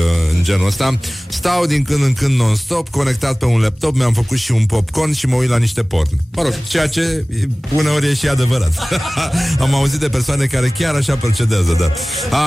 în genul ăsta. Stau din când în când non-stop, conectat pe un laptop, mi-am făcut și un popcorn și mă uit la niște porn. Mă rog, ceea ce e- uneori e și adevărat. am auzit de persoane care chiar așa procedează, da.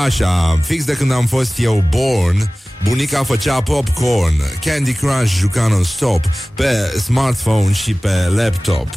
Așa, fix de când am fost eu born, Bunica făcea popcorn, Candy Crush juca non-stop pe smartphone și pe laptop.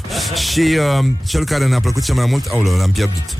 Și uh, cel care ne-a plăcut cel mai mult, aulă, l-am pierdut.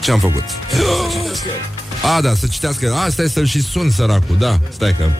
Ce am făcut? A, da, să citească. A, stai să-l și sun, săracul, da. Stai că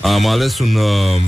am ales un... Uh,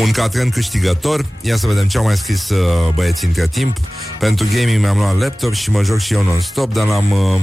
un catren câștigător. Ia să vedem ce au mai scris uh, băieții între timp. Pentru gaming mi-am luat laptop Și mă joc și eu non-stop Dar l-am uh,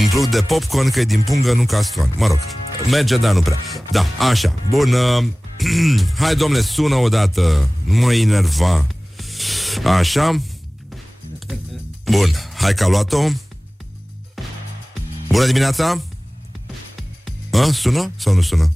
umplut de popcorn Că e din pungă, nu castron. Mă rog, merge, dar nu prea. Da, așa, bun uh, Hai, domnule, sună odată. Nu mă enerva. Așa. Bun, hai că a luat-o Bună dimineața A, sună sau nu sună?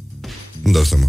Nu dau seama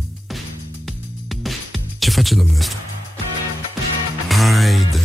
Ce face domnul ăsta? Haide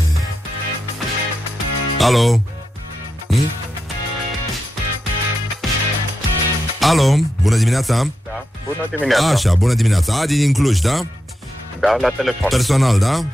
Alo hm? Alo, bună dimineața Da, bună dimineața. Așa, bună dimineața Adi din Cluj, da? Da, la telefon. Personal, da?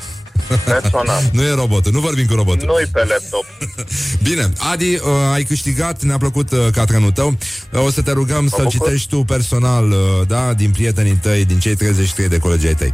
Personal. nu e robotul, nu vorbim cu robotul Nu-i pe laptop. Bine, Adi, uh, ai câștigat, ne-a plăcut uh, catranul tău uh, O să te rugăm să-l bucur. citești tu personal, uh, da, din prietenii tăi, din cei 33 de colegi ai tăi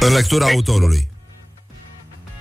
În lectura autorului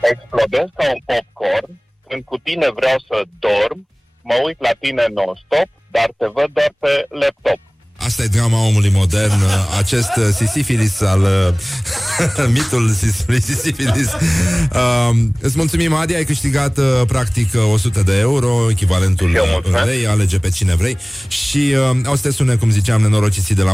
Explodez ca un popcorn. Când cu tine vreau să dorm, mă uit la tine non-stop, dar te văd doar pe laptop. Asta e drama omului modern, uh, acest uh, sisifilis al uh, mitul sis- lui sisifilis. Uh, îți mulțumim, Adi, ai câștigat uh, practic uh, 100 de euro, echivalentul Eu uh, în mulțumesc. lei, alege pe cine vrei. Și uh, o să te sune, cum ziceam, nenorociții de la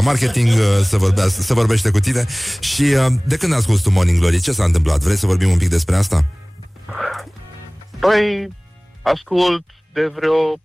marketing uh, să, vorbească, să vorbește cu tine. Și uh, de când asculti tu Morning Glory? Ce s-a întâmplat? Vrei să vorbim un pic despre asta? Păi, ascult de vreo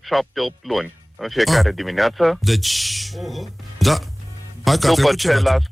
șapte-opt luni în fiecare dimineață. Deci, da. Hai că a După trecut ce, ceva. las,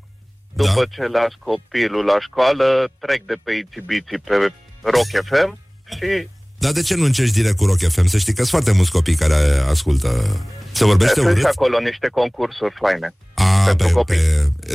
după Da. ce las copilul la școală, trec de pe ițibiții pe Rock FM și Dar de ce nu încerci direct cu Rock FM? Să știi că sunt foarte mulți copii care ascultă. Se vorbește sunt și urât? acolo niște concursuri faine. A, pe, pe,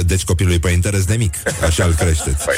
deci copilul e pe interes de mic, așa îl creșteți. Păi,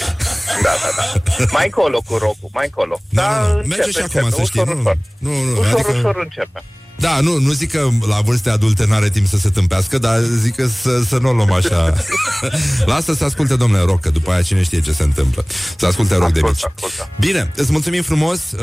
da, da, da. Mai încolo cu rocul, mai încolo. Da, nu, nu. începe, Merge și acum, începe, să știi. Ușor, Nu, ușor. nu, nu, ușor, adică- ușor începe. Da, nu, nu zic că la vârste adulte n-are timp să se tâmpească, dar zic că să, să nu o luăm așa. Lasă să asculte, domnule Roc, că după aia cine știe ce se întâmplă. Să asculte Roc de mici. Bine, îți mulțumim frumos, uh,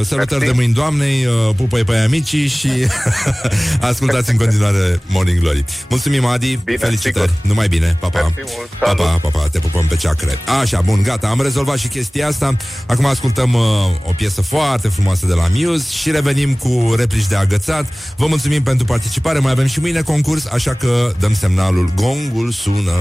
uh, salutări de mâini doamnei, uh, pupăi pe amicii și ascultați în continuare Morning Glory. Mulțumim, Adi, Bine, felicitări, sigur. numai bine, pa, pa. Mersi mult, Pa, salut. pa, pa, pa, te pupăm pe ceacre. Așa, bun, gata, am rezolvat și chestia asta. Acum ascultăm uh, o piesă foarte frumoasă de la Muse și revenim cu replici de agățat. Vă mulțumim pentru participare, mai avem și mâine concurs, așa că dăm semnalul. Gongul sună.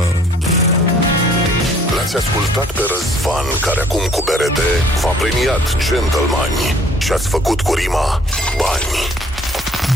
L-ați ascultat pe Răzvan, care acum cu BRD v-a premiat gentlemani și ați făcut cu rima bani.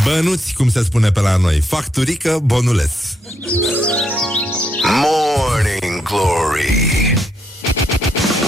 Bănuți, cum se spune pe la noi. Facturică, bonuleț. Morning Glory.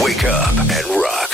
Wake up and rock.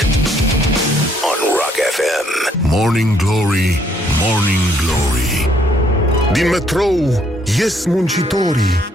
On Rock FM. Morning Glory, Morning Glory. Din metrou ies muncitorii.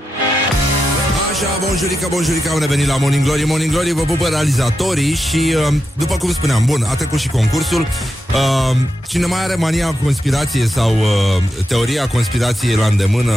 Așa, bonjurica, bonjurica, am revenit la Morning Glory Morning Glory vă pupă realizatorii Și, uh, după cum spuneam, bun, a trecut și concursul uh, Cine mai are mania conspirație Sau uh, teoria conspirației la îndemână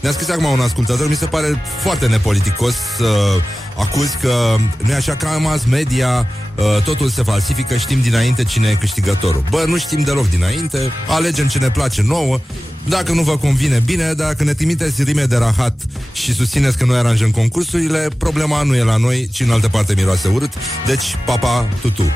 Ne-a scris acum un ascultător Mi se pare foarte nepoliticos Să acuzi că nu e așa ca în mass media uh, Totul se falsifică Știm dinainte cine e câștigătorul Bă, nu știm deloc dinainte Alegem ce ne place nouă dacă nu vă convine, bine, dacă ne trimiteți rime de rahat și susțineți că noi aranjăm concursurile, problema nu e la noi, ci în altă parte miroase urât, deci papa tutu.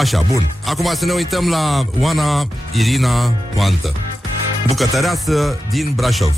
Așa, bun. Acum să ne uităm la Oana Irina Oantă, bucătăreasă din Brașov.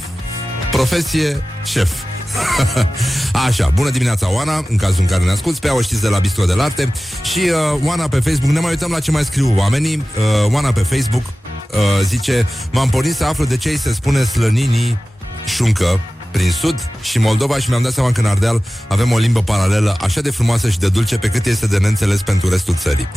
Profesie șef. Așa, bună dimineața, Oana, în cazul în care ne asculti, pe ea o știți de la Bistro de Arte și uh, Oana pe Facebook, ne mai uităm la ce mai scriu oamenii. Uh, Oana pe Facebook uh, zice, m-am pornit să aflu de ce îi se spune slăninii șuncă prin sud și Moldova și mi-am dat seama că în Ardeal avem o limbă paralelă așa de frumoasă și de dulce pe cât este de neînțeles pentru restul țării.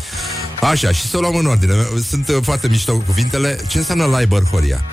Așa, și să o luăm în ordine. Sunt uh, foarte mișto cuvintele. Ce înseamnă Liber Horia?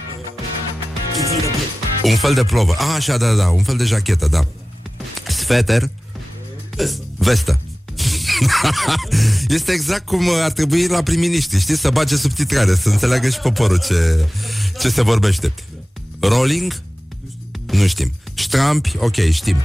Un fel de plovă. Ah, așa, da, da, un fel de jachetă, da. Sfeter. Vestă. este exact cum uh, ar trebui la prim-ministri, știi? Să bage subtitrare, să înțeleagă și poporul ce, ce se vorbește. Rolling? Nu știm. Ștrampi? Ok, știm.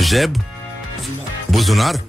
Jeb? Buzunar?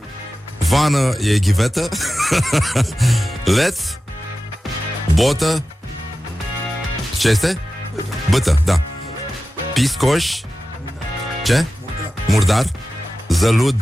Vană e ghivetă? Leț? Botă? Ce este? Bătă, da. Piscoș? Ce? Murdar? Zălud?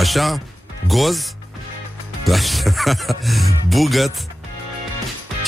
Așa? Goz? Așa. Bugăt?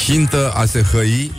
Hintă a se hăi?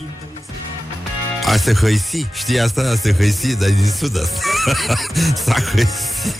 A se hăisi, știi asta? A se hăisi, dar e din sud asta S-a hăisit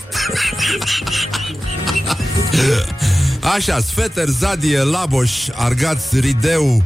Așa, Sfeter, Zadie, Laboș, Argaț, Rideu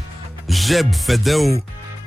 Jeb, Fedeu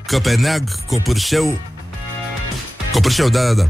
Căpeneag, Copârșeu Copârșeu, da, da, da.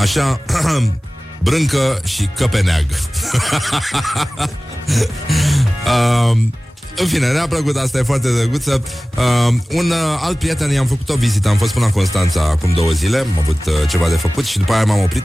Așa, Brâncă și Căpeneag um, în fine, ne-a plăcut, asta e foarte drăguță. Uh, un uh, alt prieten, i-am făcut o vizită, am fost până la Constanța acum două zile, am avut uh, ceva de făcut și după aia m-am oprit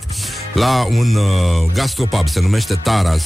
la un uh, gastropub, se numește Taras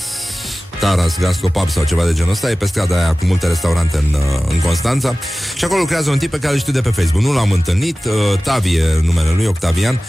Taras Gastropub sau ceva de genul ăsta. E pe strada aia cu multe restaurante în, uh, în Constanța. Și acolo lucrează un tip pe care îl știu de pe Facebook. Nu l-am întâlnit, uh, Tavi e numele lui, Octavian.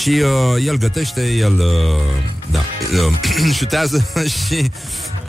Și uh, el gătește, el uh, Da, uh, șutează și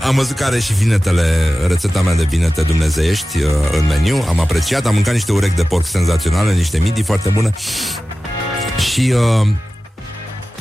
am văzut că are și vinetele, rețeta mea de vinete dumnezeiești uh, în meniu. Am apreciat, am mâncat niște urechi de porc senzaționale, niște midi foarte bune. Și uh,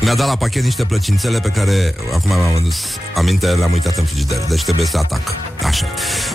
mi-a dat la pachet niște plăcințele pe care acum mi-am adus aminte, le-am uitat în frigider, deci trebuie să atac. Așa.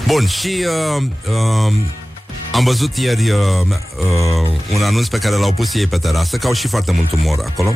Bun, și uh, uh, am văzut ieri uh, uh, un anunț pe care l-au pus ei pe terasă, că au și foarte mult umor acolo.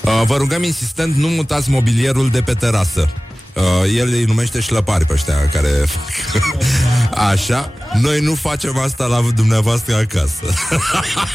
Uh, vă rugăm insistent, nu mutați mobilierul de pe terasă. Uh, el îi numește șlăpari pe ăștia care fac Așa Noi nu facem asta la dumneavoastră acasă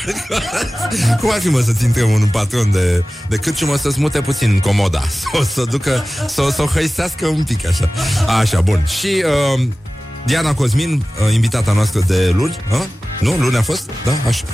Cum ar fi mă să-ți intre un patron de, de cât mă să-ți mute puțin comoda Să o să ducă Să o să o hăisească un pic așa Așa, bun Și uh, Diana Cosmin, uh, invitata noastră de luni uh? Nu? Luni a fost? Da? Așa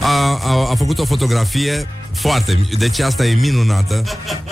a, a, a făcut o fotografie foarte... Deci asta e minunată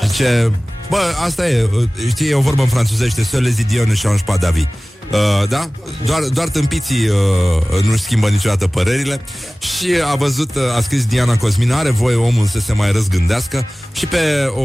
Zice Bă, asta e, știi, e o vorbă în franțuzește Să le zidion ne change pas d'avis Uh, da? Doar, doar tâmpiții uh, nu-și schimbă niciodată părerile. Și a văzut, uh, a scris Diana Cosmin Are voie omul să se mai răzgândească. Și pe o,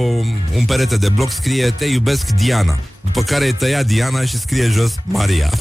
un perete de bloc scrie Te iubesc Diana. După care e tăia Diana și scrie jos Maria.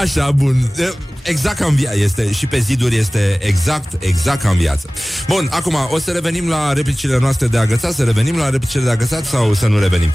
Așa, bun Exact ca în viață este Și pe ziduri este exact, exact ca în viață. Bun, acum o să revenim la replicile noastre de agățat Să revenim la replicile de agățat Sau să nu revenim?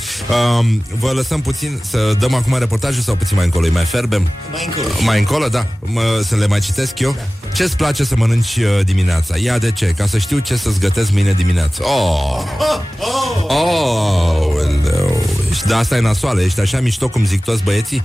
Um, Vă lăsăm puțin să dăm acum reportajul Sau puțin mai încolo, îi mai ferbem Mai încolo. Mai încolo, da, mă, să le mai citesc eu? Ce-ți place să mănânci uh, dimineața? Ia de ce? Ca să știu ce să-ți gătesc mâine dimineață. Oh, oh, oh. Da, asta e nasoală, ești așa mișto cum zic toți băieții?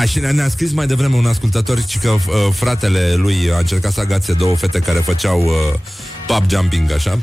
A, și ne-a, ne scris mai devreme un ascultător și că uh, fratele lui a încercat să agațe două fete care făceau uh, pub jumping, așa,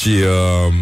și uh,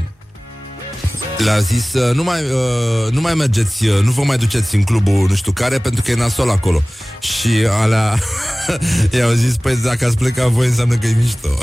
le-a zis uh, nu, mai, uh, nu mai mergeți, uh, nu vă mai duceți în clubul nu știu care pentru că e nasol acolo. Și alea i-au zis, păi dacă ați plecat voi înseamnă că e mișto.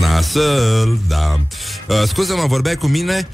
nasol, da. Uh, scuze-mă, vorbeai cu mine?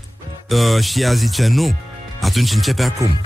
Uh, și ea zice, nu. Atunci începe acum.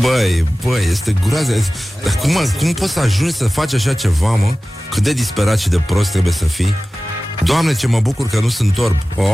Băi, băi, este groază. Dar cum, cum poți să ajungi să faci așa ceva, mă? Cât de disperat și de prost trebuie să fii. Doamne, ce mă bucur că nu sunt orb. Oh,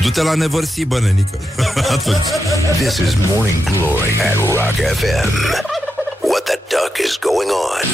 Du-te la nevărsi, bă, nenică Atunci. This is Morning Glory at Rock FM What the duck is going on?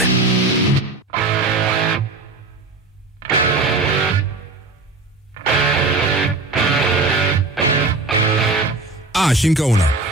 A, și încă una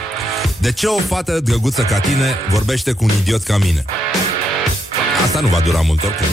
De ce o fată drăguță ca tine Vorbește cu un idiot ca mine? Asta nu va dura mult oricum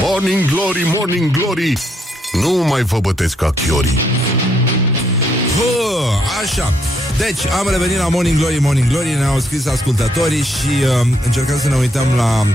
Morning Glory, Morning Glory. Nu mai vă bătesc ca chiorii. Hă, așa. Deci, am revenit la Morning Glory, Morning Glory. Ne-au scris ascultătorii și uh, încercăm să ne uităm la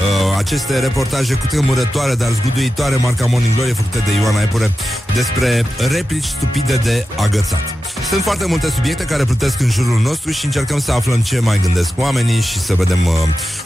uh, aceste reportaje cu tremurătoare, dar zguduitoare, marca Morning Glory, făcute de Ioana Epure, despre replici stupide de agățat. Sunt foarte multe subiecte care plutesc în jurul nostru și încercăm să aflăm ce mai gândesc oamenii și să vedem uh,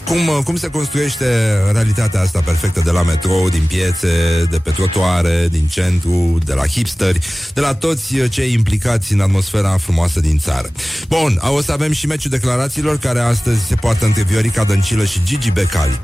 cum, uh, cum se construiește realitatea asta perfectă de la metrou, din piețe, de pe trotuare, din centru, de la hipsteri, de la toți uh, cei implicați în atmosfera frumoasă din țară. Bun, o să avem și meciul declarațiilor care astăzi se poartă între Viorica Dăncilă și Gigi Becali.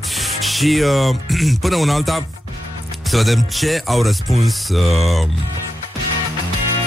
Și uh, până un alta să vedem ce au răspuns uh,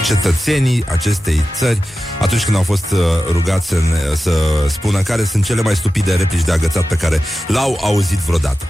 cetățenii acestei țări atunci când au fost uh, rugați să, să spună care sunt cele mai stupide replici de agățat pe care l-au auzit vreodată.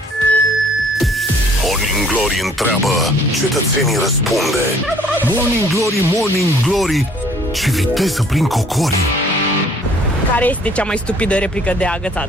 Morning Glory întreabă Cetățenii răspunde Morning Glory, Morning Glory Ce viteză prin cocorii Care este cea mai stupidă replică de agățat?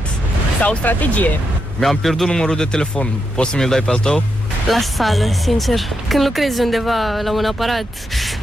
Sau strategie? Mi-am pierdut numărul de telefon. Poți să mi-l dai pe al tău? La sală, sincer. Când lucrezi undeva la un aparat,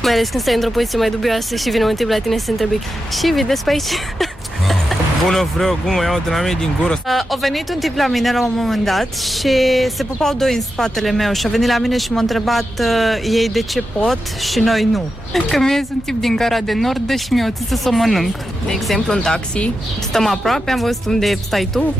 mai ales când stai într-o poziție mai dubioasă și vine un tip la tine să te întrebi și vedeți pe aici? Bună, vreau gumă, iau de la mine din gură. Uh, a venit un tip la mine la un moment dat și se pupau doi în spatele meu și a venit la mine și m-a întrebat uh, ei de ce pot și noi nu. Că mie sunt tip din gara de nord și mi-o țisă să o mănânc. De exemplu, în taxi, stăm aproape, am văzut unde stai tu,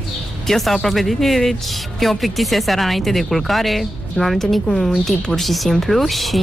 eu stau aproape de tine, deci eu o plictise seara înainte de culcare. M-am întâlnit cu un tip pur și simplu și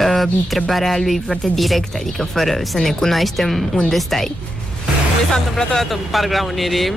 uh, întrebarea lui foarte directă, adică fără să ne cunoaștem unde stai. Mi s-a întâmplat odată în Parc la Unirii.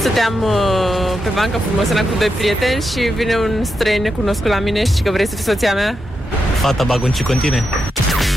Stăteam uh, pe bancă frumos cu doi prieteni și vine un străin necunoscut la mine și că vrei să fii soția mea. Fata bagunci cu tine.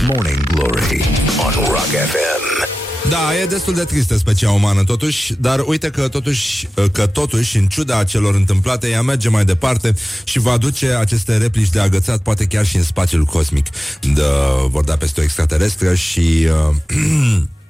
Morning Glory on Rock FM. Da, e destul de tristă specia umană totuși, dar uite că totuși, că totuși, în ciuda celor întâmplate, ea merge mai departe și va aduce aceste replici de agățat, poate chiar și în spațiul cosmic. De, vor da peste o extraterestră și uh,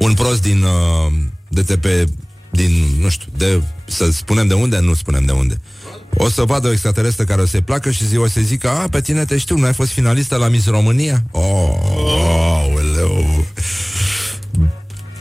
un prost din uh, DTP, din, nu știu, de, să spunem de unde, nu spunem de unde. O să vadă o extraterestră care o să-i placă și zi, o să zică, a, pe tine te știu, nu ai fost finalistă la Miss România? Oh, oh, oh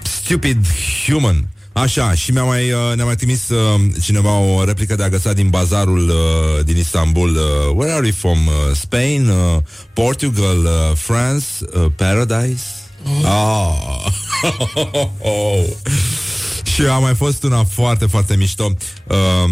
Stupid human. Așa, și mi-a mai, uh, ne-a mai trimis uh, cineva o replică de agățat din bazarul uh, din Istanbul. Uh, where are you from? Uh, Spain? Uh, Portugal? Uh, France? Uh, Paradise? Oh. oh. și a mai fost una foarte, foarte mișto. Uh,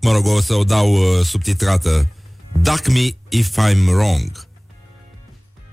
mă rog, o să o dau uh, subtitrată. Duck me if I'm wrong.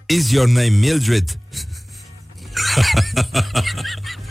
Is your name Mildred?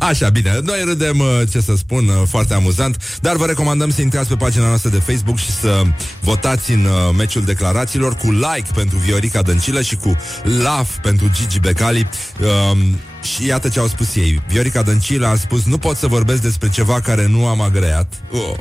Așa, bine, noi râdem, uh, ce să spun, uh, foarte amuzant, dar vă recomandăm să intrați pe pagina noastră de Facebook și să votați în uh, meciul declarațiilor cu like pentru Viorica Dăncilă și cu love pentru Gigi Becali. Um, și iată ce au spus ei. Viorica Dăncilă a spus, nu pot să vorbesc despre ceva care nu am agreat. Oh.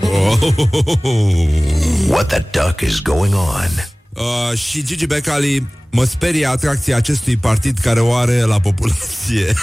Oh. What the duck is going on? Uh, și Gigi Becali mă sperie atracția acestui partid care o are la populație.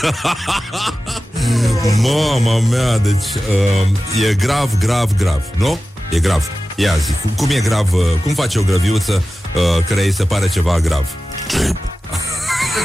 Mama mea, deci uh, e grav, grav, grav, nu? E grav. Ia zi, cum, cum e grav, uh, cum face o grăviuță uh, care îi se pare ceva grav?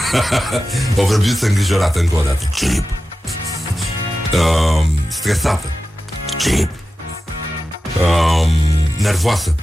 o grăbiuță îngrijorată încă o dată. Chip. Uh, stresată. Chip. Uh, nervoasă.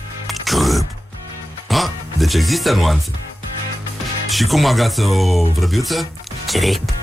Chip. Ah, deci există nuanțe. Și cum agață o vrăbiuță? Chip.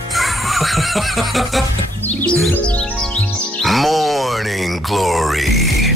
Morning Glory.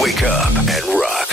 Wake up and rock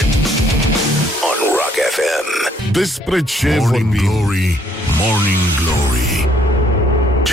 on Rock FM. Despre ce Morning vorbim? Glory, Morning Glory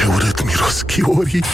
Ce urât miros chiorii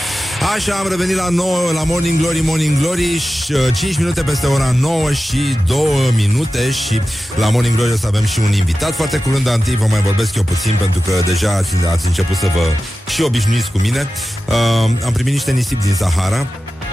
Așa, am revenit la 9, la Morning Glory, Morning Glory și, uh, 5 minute peste ora 9 și 2 minute și la Morning Glory o să avem și un invitat foarte curând, dar întâi vă mai vorbesc eu puțin pentru că deja ați, ați început să vă și obișnuiți cu mine. Uh, am primit niște nisip din Sahara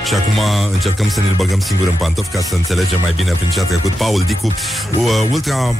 Și acum încercăm să ne-l băgăm singur în pantofi Ca să înțelegem mai bine prin ce a trecut Paul Dicu uh, Ultra uh,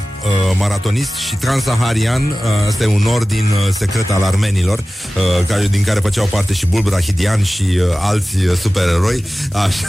maratonist și transaharian uh, Asta e un ordin uh, secret al armenilor uh, care, Din care făceau parte și Bulbra Hidian Și uh, alți uh, supereroi Așa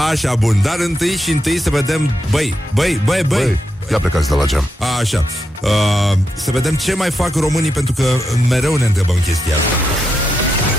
Așa, bun Dar întâi și întâi să vedem Băi, băi, băi, băi, băi. Ia plecați de la geam. Așa. Uh, să vedem ce mai fac românii, pentru că mereu ne întrebăm chestia asta.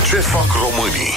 Ce fac românii?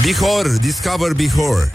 Bihor, Discover Bihor.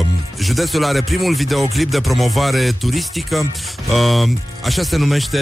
Uh, județul are primul videoclip de promovare turistică. Uh, așa se numește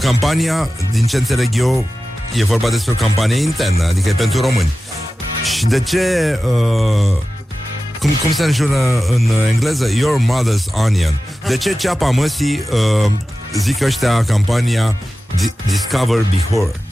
campania, din ce înțeleg eu, e vorba despre o campanie internă, adică e pentru români. Și de ce... Uh, cum, cum se înjură în engleză? Your mother's onion. De ce ceapa măsii uh, zic ăștia campania Di- Discover Bihor?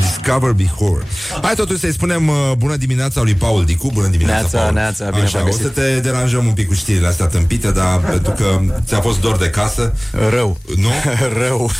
Discover Bihor. Hai totuși să-i spunem uh, bună dimineața lui Paul Dicu, bună dimineața, Neața, Paul. neața, bine Așa, v-am o găsit. să te deranjăm un pic cu știrile astea tâmpite, dar pentru că ți-a fost dor de casă. Rău. Nu? Rău.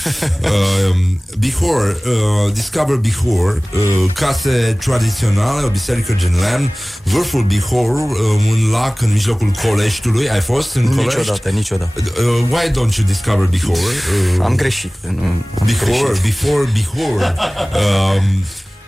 uh, Bihor, uh, Discover Bihor, uh, case tradiționale, o biserică gen lemn, vârful Bihor, uh, un lac în mijlocul Coleștiului. Ai fost în Colești? Niciodată, niciodată. Uh, why don't you discover Bihor? Uh, Am greșit. Nu, am Before, greșit. before, before. Um,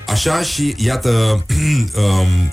așa și iată, um,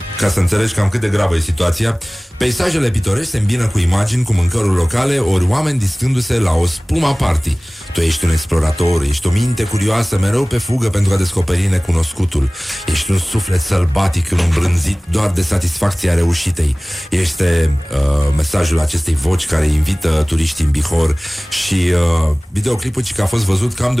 ca să înțelegi cam cât de gravă e situația, peisajele pitorești se îmbină cu imagini, cu mâncăruri locale, ori oameni distrându-se la o spuma party. Tu ești un explorator, ești o minte curioasă, mereu pe fugă pentru a descoperi necunoscutul. Ești un suflet sălbatic, îmbrânzit doar de satisfacția reușitei. Este uh, mesajul acestei voci care invită turiștii în Bihor și uh, videoclipul ci că a fost văzut cam de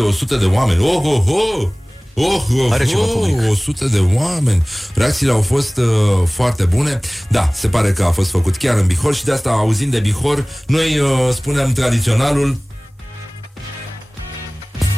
100 de oameni. Oh, oh, oh! Oh, oh, Are ceva oh, public. 100 de oameni. Reacțiile au fost uh, foarte bune. Da, se pare că a fost făcut chiar în Bihor și de asta, auzind de Bihor, noi uh, spunem tradiționalul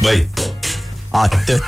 Băi, Atât.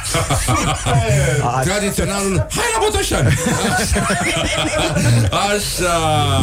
Tradiționalul Hai la Botoșani! Așa.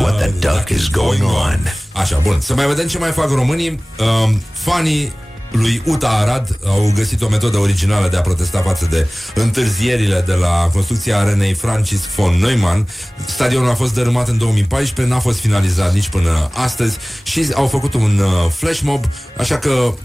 What the duck is going on? Așa, bun, să mai vedem ce mai fac românii. Um, Fanii lui Uta Arad au găsit o metodă originală de a protesta față de întârzierile de la construcția arenei Francis von Neumann. Stadionul a fost dărâmat în 2014, n-a fost finalizat nici până astăzi și au făcut un uh, flash mob, așa că um,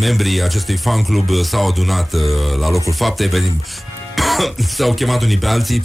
membrii acestui fan club uh, s-au adunat uh, la locul faptei, venim, s-au chemat unii pe alții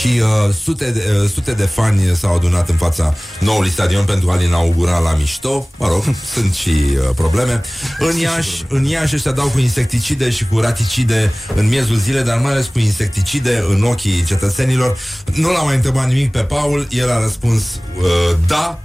și uh, sute, de, uh, sute de fani s-au adunat în fața noului stadion pentru a-l inaugura la mișto. Mă rog, sunt și uh, probleme. În Iași, în Iași ăștia dau cu insecticide și cu raticide în miezul zilei, dar mai ales cu insecticide în ochii cetățenilor. Nu l-am mai întrebat nimic pe Paul, el a răspuns uh, da,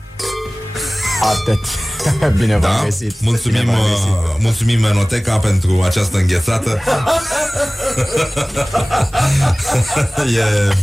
Atât. Bine v-am da. găsit. Mulțumim, Bine v-am găsit. uh, mulțumim Menoteca pentru această înghețată. e...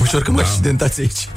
Ușor că mă accidentați aici.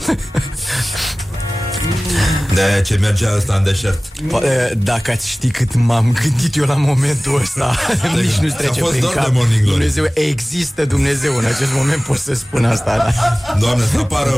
De ce mergea ăsta în deșert? Pa- e, Dacă ați ști cât m-am gândit eu la momentul ăsta Nici nu-ți Ți-a trece fost prin dor de cap Morning Glory. Dumnezeu, există Dumnezeu În acest moment pot să spun asta da. Doamne, să apară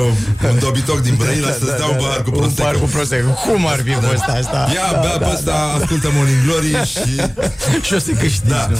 un dobitoc din Brăila să-ți dea un bar cu Un prosecco. par cu prosecco Cum ar fi fost asta? Ia, Da, bea da, pe ăsta, ascultă Morning Glory și, Și o să câștigi Da. nu?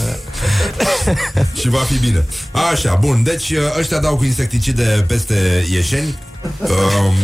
și va fi bine. Așa, bun, deci ăștia dau cu insecticide peste ieșeni. Um,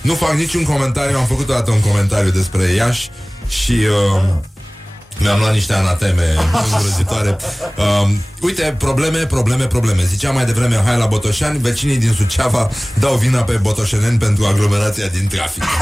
nu fac niciun comentariu, am făcut o dată un comentariu despre Iași și um, mi-am luat niște anateme îngrozitoare. Um, uite, probleme, probleme, probleme. Ziceam mai devreme, hai la Botoșani, vecinii din Suceava dau vina pe botoșeneni pentru aglomerația din trafic.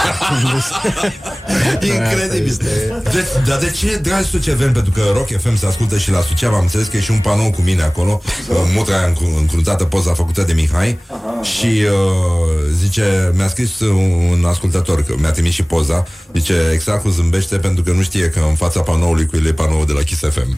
Incredibil. De, dar de ce, dragi suceveni, pentru că Rock FM se ascultă și la Suceava, am înțeles că e și un panou cu mine acolo, uh, mutra aia încru- încruntată, poza făcută de Mihai, și uh, zice, mi-a scris un, un ascultător, că mi-a trimis și poza, zice, exact cum zâmbește pentru că nu știe că în fața panoului cu el e panoul de la Kiss FM.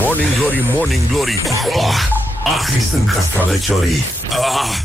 Morning Glory, Morning Glory. Oh, Ah, sunt castraveciorii Ah,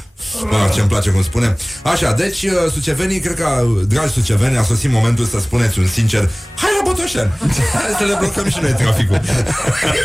ah, ce-mi place cum spune. Așa, deci uh, sucevenii, cred că, uh, dragi suceveni A sosit momentul să spuneți un sincer Hai la Botoșan. Hai să le blocăm și noi traficul.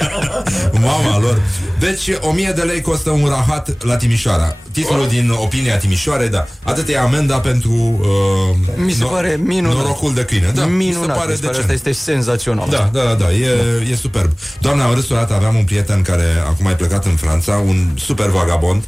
Mama lor. Deci, 1000 de lei costă un rahat la Timișoara. Titlul din opinia Timișoarei, da. Atât e amenda pentru uh, Mi se no- pare minunat. norocul de câine. Da, mi se Minunat, pare mi se pare decent. asta este senzațional. Da, da, da, da, e, e superb. Doamne, am râs o dată, aveam un prieten care acum a plecat în Franța, un super vagabond,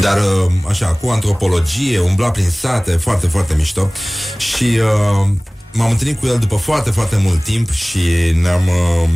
dar uh, așa, cu antropologie, umbla prin sate, foarte, foarte mișto. Și uh, m-am întâlnit cu el după foarte, foarte mult timp și ne-am... Uh,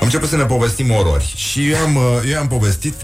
am început să ne povestim orori. Și eu am, uh, eu am povestit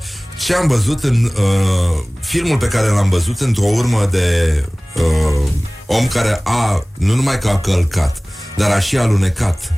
ce am văzut în uh, filmul pe care l-am văzut într-o urmă de uh, om care a, nu numai că a călcat, dar a și alunecat.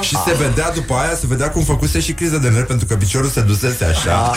Și se vedea după aia, se vedea cum făcuse și criză de nervi pentru că piciorul se dusese așa.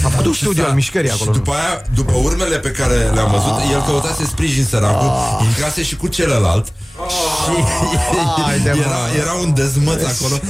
S-a făcut un studiu al mișcării acolo. Și după aia, după urmele pe care le-am văzut, el căutase sprijin săracul, intrase și cu celălalt și era, era un dezmăț acolo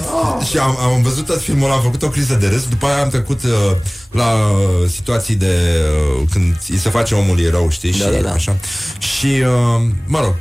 și am, am văzut tot filmul ăla, am făcut o criză de râs, după aia am trecut uh, la uh, situații de uh, când îi se face omului rău, știi, și da, da. așa. Și, uh, mă rog,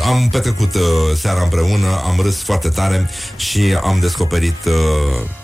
am petrecut uh, seara împreună, am râs foarte tare și am descoperit, uh,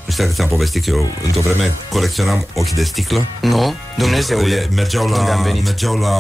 nu știu dacă ți-am povestit că eu, într-o vreme colecționam ochi de sticlă. Nu? Dumnezeule. E, Mergeau Unde la, am venit? mergeau la,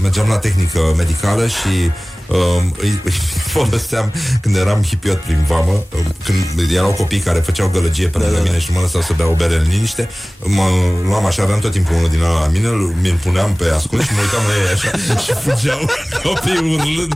mergeam la tehnică medicală și um, îi, îi foloseam când eram hipiot prin vamă, um, când erau copii care făceau gălăgie pe lângă mine și mă lăsau să beau o bere în liniște, mă luam așa, aveam tot timpul unul din ăla la mine, îl- mi-l puneam pe ascuns și mă uitam la ei așa și fugeau copiii urlând.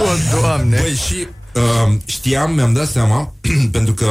O, Doamne! Băi, și uh, știam, mi-am dat seama, pentru că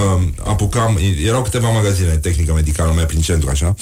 apucam, erau câteva magazine de tehnică medicală mai prin centru, așa,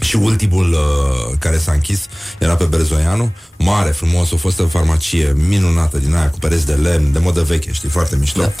și ultimul uh, care s-a închis era pe Berzoianu, mare, frumos, a fost o farmacie minunată din aia cu pereți de lemn, de modă veche, știi, foarte mișto. Da.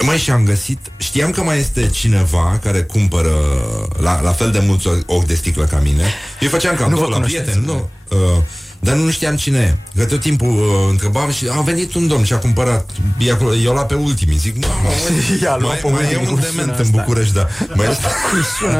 Mai și am găsit, știam că mai este cineva care cumpără la, la fel de mulți ochi de sticlă ca mine. Eu făceam Nu vă cadou la cunoșteți, prieten, nu. Uh, dar nu știam cine e. Că tot timpul uh, întrebam și a venit un domn și a cumpărat. E acolo, eu la pe ultimii. Zic, mamă, I-a luat mai, pe mai e ultimii, un cum dement sună în asta? București, da. Mai este... Cum sună?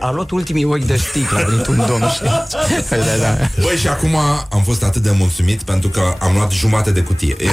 A, a luat ultimii ochi de sticlă, a venit un domn, știi? Da, da. Băi, și acum am fost atât de mulțumit pentru că am luat jumate de cutie. E,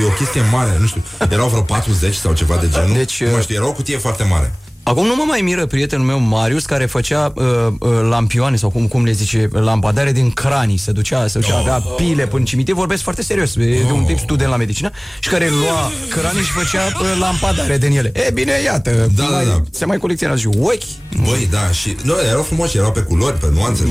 e o chestie mare, nu știu. Erau vreo 40 sau ceva de genul. Deci, nu mai știu, era o cutie foarte mare. Acum nu mă mai miră prietenul meu Marius care făcea uh, uh, lampioane sau cum, cum le zice, lampadare din cranii, se ducea, se ducea, Oh. avea pile până în cimitir, vorbesc foarte serios, e de un tip student la medicină și care lua cranii și făcea uh, lampadare din ele. E bine, iată, Da, da, mai, da. se mai colecționează și ochi. Băi, da, și... Nu, erau frumoși, erau pe culori, pe nuanțe.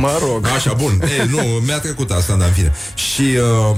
Mă rog. Așa, bun. Ei, nu, mi-a trecut asta, dar în fine. Și uh,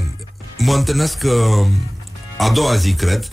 mă întâlnesc uh, a doua zi, cred,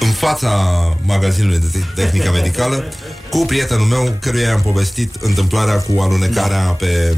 în fața magazinului de te- tehnică medicală, cu prietenul meu, căruia am povestit întâmplarea cu alunecarea da. pe...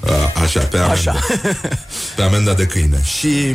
Uh, așa, pe amenda. Așa. pe amenda de câine. Și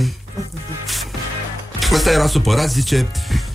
Ăsta era supărat, zice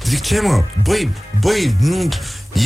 Zic, ce mă? Băi, băi, nu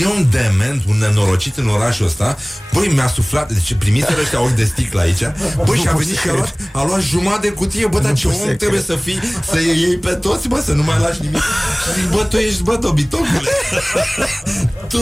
E un dement, un nenorocit în orașul ăsta. Băi, mi-a suflat Deci primise ăștia ochi de sticlă aici. Băi, și a venit și a luat, a luat jumătate de cutie. Bă, dar ce pot om să trebuie să fii Să iei iei pe toți, bă, să nu mai lași nimic. Și zic, bă, tu ești, bă, dobitocule. Tu,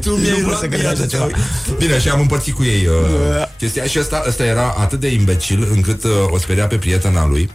tu mi-ai Nu pot luat să mie cred așa atâția ceva. ochi. Bine, și am împărțit cu ei uh, chestia. Și ăsta, ăsta era atât de imbecil Încât uh, o speria pe prietena lui.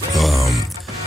Uh,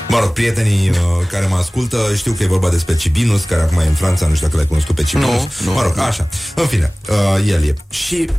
mă rog, prietenii uh, care mă ascultă știu că e vorba despre Cibinus, care acum e în Franța, nu știu dacă l-ai cunoscut pe Cibinus. Nu, nu. mă rog, așa. În fine, uh, el e. Și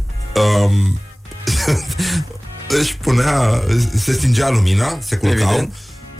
um, își punea, se stingea lumina, se culcau. Evident.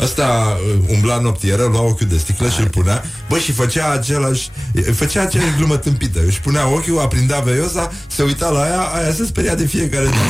Ăsta uh, umbla noptieră, lua ochiul de sticlă și îl punea Bă, și făcea același Făcea aceeași glumă tâmpită Își punea ochiul, aprindea veiosa Se uita la aia, aia se speria de fiecare dată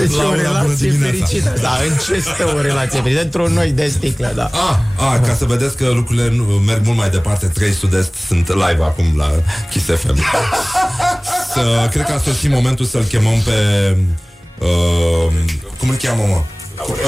Deci La o una bună relație dimineața. fericită. Da, în ce stă o relație fericită? Într-un noi de sticlă, da. A, a, ca să vedeți că lucrurile nu, merg mult mai departe 3 Sud-Est sunt live acum la Kiss FM să, Cred că a sosit momentul să-l chemăm pe uh, Cum îl cheamă, mă?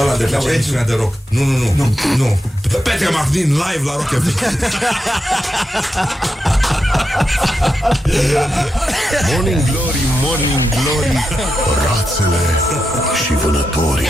Ăla de pe emisiunea de rock Nu, nu, nu, nu, nu. Petre Martin live la Rock FM Morning Glory, Morning Glory Rațele și vânătorii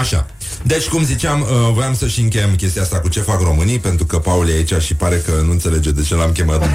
Așa. Deci, cum ziceam, uh, voiam să-și încheiem chestia asta cu ce fac românii, pentru că Paul e aici și pare că nu înțelege de ce l-am chemat. Oh,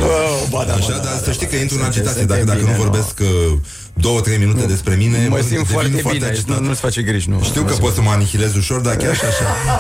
ba da, Așa, ba da, dar ba să da, știi ba că da. intru în Suntem- agitație dacă, suntem dacă nu bine, vorbesc uh, două, trei minute despre mine Mă simt devin foarte bine, agitat. nu, nu-ți face griji, nu. Știu nu că simt. pot să mă anihilez ușor, dar chiar și așa.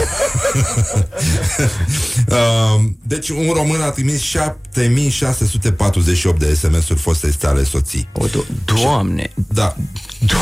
Uh, deci un român a trimis 7648 de SMS-uri foste sale soții. O, do- doamne, Da.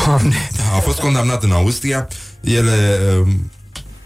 doamne. A fost condamnat în Austria. Ele, um,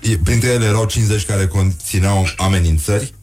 e- printre ele erau 50 care conțineau amenințări.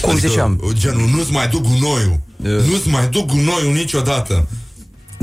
Cum ziceam? Genul, nu-ți mai duc gunoiul. Nu-ți mai duc gunoiul niciodată.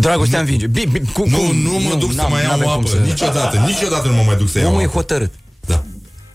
Dragostea învinge. Bi, bi, cum, Nu, cum? nu mă duc să n-am- mai n-avem iau cum apă. să- Niciodată. Niciodată nu mă mai duc să iau Omul e apă. hotărât. Da.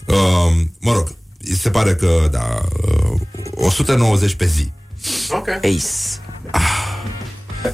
Uh, mă rog, se pare că, da, uh, 190 pe zi. Ok. Ace.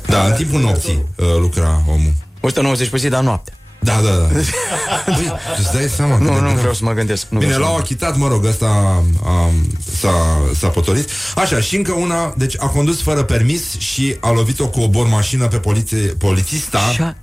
Da, în timpul nopții uh, lucra omul. 190 pe zi, dar noaptea. Da, da, da. Băi, îți dai seama cât Nu, de nu grav. vreau să mă gândesc. Nu Bine, vreau să l-au mă achitat, mă rog, ăsta um, s-a, s-a potolit. Așa, și încă una, deci a condus fără permis și a lovit-o cu o bormașină pe poliție, polițista Și-a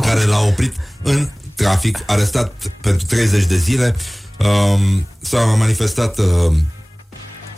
care l-a oprit în trafic, arestat pentru 30 de zile. Um, s-a manifestat uh,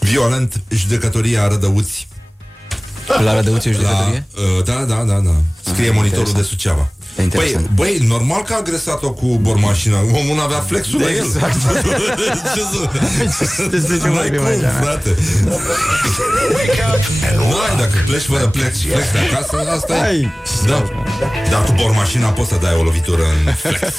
violent judecătoria Rădăuți. La Rădăuți e judecătorie? La, uh, da, da, da, da. Scrie Ah, monitorul interesant. de Suceava. Băi, Interesant. băi, normal că a agresat-o cu bormașina Omul avea flexul la el Exact. Ce să- Despre ce N-ai vorbim cum, aici, da? frate Nu ai, dacă pleci fără flex, flex de acasă Asta e Hai. da. Dar cu bormașina poți să dai o lovitură în flex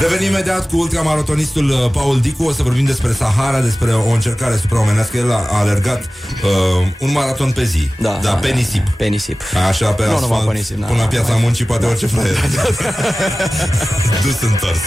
Revenim imediat cu ultramaratonistul uh, Paul Dicu O să vorbim despre Sahara Despre o încercare supraomenească El a, a alergat uh, un maraton pe zi Da, da, da, pe da. nisip Pe nisip. Așa pe Nu numai asfalt pe nisip, da. Până la piața muncii poate orice fraier Dus întors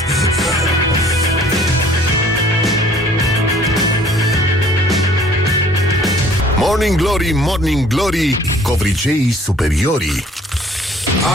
Morning Glory, Morning Glory, covriceii superiorii.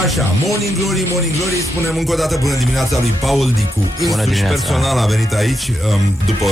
Așa, Morning Glory, Morning Glory Spunem încă o dată bună dimineața lui Paul Dicu Însuși dimineața. personal a venit aici um, După,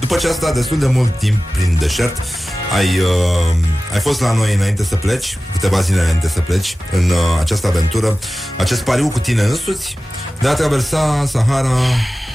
după ce a stat destul de mult timp prin deșert ai, uh, ai fost la noi înainte să pleci Câteva zile înainte să pleci În uh, această aventură Acest pariu cu tine însuți De a traversa Sahara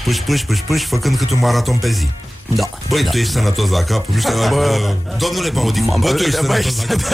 Puși, puși, puși, puși Făcând cât un maraton pe zi Da. Băi, da. tu ești sănătos la cap Nu știu, bă, Domnule Paul Dicu Bă, tu ești bă, sănătos la cap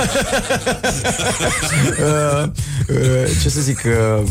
Uh, uh, ce să zic, uh,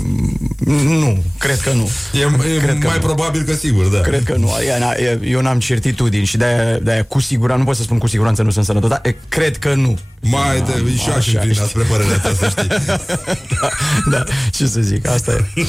nu, cred că nu. E, e Cred că mai nu. probabil că sigur, da Cred că nu. Ea, na, e- eu n-am certitudini și de-aia, de-aia cu siguranță, nu pot să spun cu siguranță nu sunt sănătos, dar e, cred că nu. Mai de, și eu aș Așa, înclina spre părerea ta, să știi. da, da, ce să zic, asta e.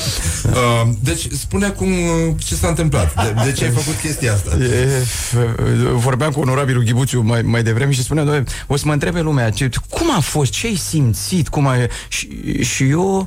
Uh, deci, spune cum, uh, ce s-a întâmplat. De, de ce ai făcut chestia asta? E, f- vorbeam cu onorabilul Ghibuțiu mai, mai devreme și spunea, "Doamne, o să mă întrebe lumea, ce, cum a fost, ce ai simțit, cum ai... Și, și eu uh,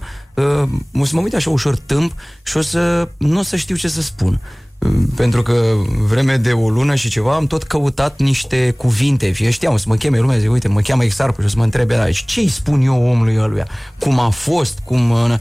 o să mă uit așa ușor tâmp și o să nu o să știu ce să spun. Uh, Pentru că vreme de o lună și ceva am tot căutat niște cuvinte Fie știam, o să mă cheme lumea, zic, uite, mă cheamă Exarcu și o să mă întrebe aici Ce îi spun eu omului ăluia? Cum a fost? Cum... uh,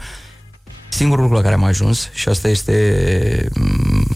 Singurul lucru la care am ajuns și asta este mm,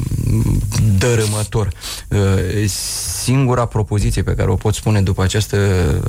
dărâmător. Uh, Singura propoziție pe care o pot spune după această,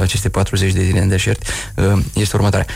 aceste 40 de zile în deșert uh, este următoarea.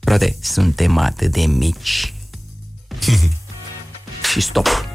Frate, suntem atât de mici. și stop.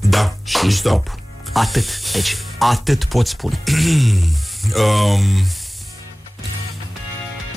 Da, Și stop. Atât. Deci, atât pot spune. Um,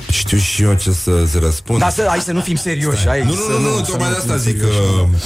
știu și eu ce să-ți răspund. Dar să, hai să nu fim serioși. Hai, nu, să nu, nu, nu, să tocmai de fim asta zic că... serioși.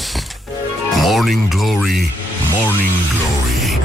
Morning Glory, Morning Glory.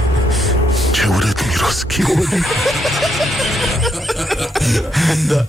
Ce urât miros chiul.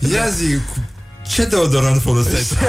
Ia zi, ce deodorant folosești?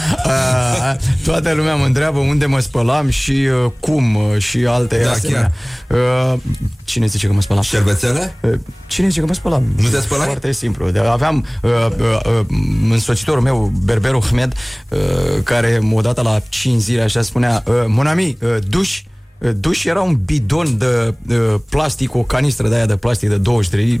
A, toată lumea mă întreabă unde mă spălam și uh, cum uh, și alte Da, asemenea. Uh, cine zice că mă spălam? Șervețele? Uh, cine zice că mă spălam? Nu te spălai? Foarte simplu. De- Aveam uh, uh, uh, însoțitorul meu, Berberul Ahmed, uh, care odată la 5 zile așa spunea, uh, Monami, uh, duș, Uh, Duș era un bidon de uh, plastic, o canistră de aia de plastic de 23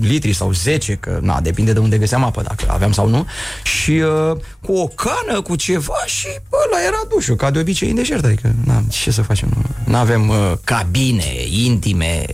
litri sau 10, că na, depinde de unde găseam apă, dacă aveam sau nu, și uh, cu o cană, cu ceva și ăla era dușul, ca de obicei în deșert, adică na, ce să facem, nu? Avem uh, cabine intime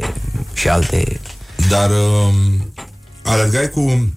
și alte... Dar um, alergai cu...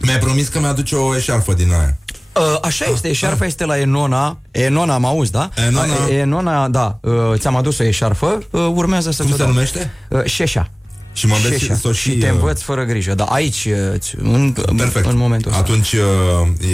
Mi-ai promis că mi-aduce o eșarfă din aia. Uh, așa este, eșarfa este la Enona Enona, am auzit, da? Enona. Uh, Enona, da, uh, ți-am adus o eșarfă uh, Urmează să Cum vă se dau. numește? Uh, Șeșa Și mă înveți așa. să o și și, te uh, învăț fără grijă. Dar aici, uh, în, Perfect. în momentul ăsta. Atunci uh,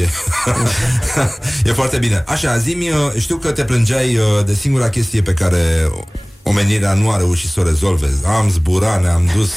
e, e foarte bine. Așa, zi știu că te plângeai uh, de singura chestie pe care omenirea nu a reușit să o rezolve. Am zburat, ne-am dus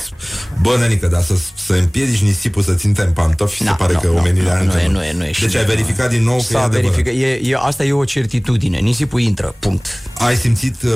Bă, nenică, dar să, să împiedici nisipul să ținte în pantofi Na, Se pare nu, că nu, omenirea nu, încă nu e, nu e, nu e. Și Deci ai de- verificat din nou că e S-a adevărat. verificat. E, e, asta e o certitudine. Nisipul intră. Punct. Ai simțit uh,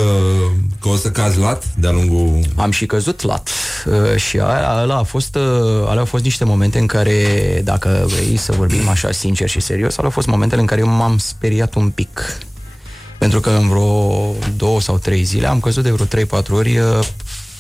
că o să cazi lat de-a lungul... Am și căzut lat. Uh, și a- ăla a fost, uh, alea au fost niște momente în care, dacă vrei să vorbim așa sincer și serios, alea au fost momentele în care eu m-am speriat un pic. Pentru că în vreo două sau trei zile am căzut de vreo 3-4 ori uh,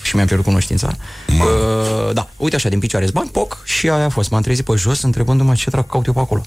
și mi-am pierdut cunoștința. Uh, da, uite așa, din picioare zban, poc, și aia a fost. M-am trezit pe jos, întrebându-mă ce dracu caut eu pe acolo.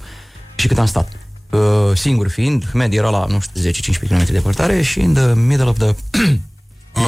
Și cât am stat. Uh, singur fiind, med era la, nu știu, 10-15 km departare și in the middle of the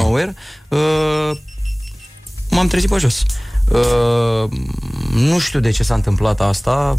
nowhere, uh, m-am trezit pe jos. Uh, nu știu de ce s-a întâmplat asta.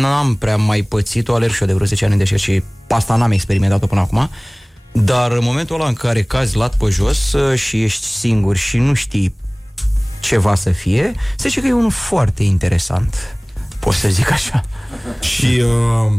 N-am prea mai pățit-o Alerg și eu de vreo 10 ani în deșert Și asta n-am experimentat-o până acum. Dar în momentul ăla în care cazi lat pe jos uh, Și ești singur și nu știi ce va să fie Se zice că e unul foarte interesant. Pot să zic așa. Și uh,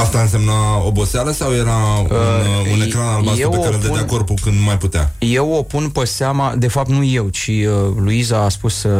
asta însemna oboseală sau era un, uh, un ecran albastru eu pe care o îl dădea pun- corpul când nu mai putea? Eu o pun pe seama, de fapt nu eu, ci uh, Luiza a spus uh,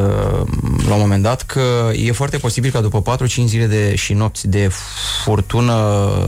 la un moment dat că e foarte posibil ca după 4-5 zile de, și nopți de furtună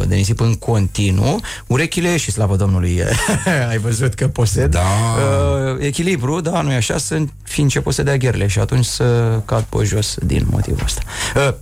de nisip în continuu, urechile și slavă Domnului, ai văzut că posed, Da. uh, echilibru, da, nu e așa, să fi început să dea gherle și atunci să cad pe jos din motivul ăsta. Uh,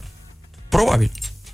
probabil.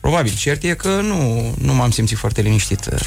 Probabil. Cert e că nu, nu m-am simțit foarte liniștit. uh,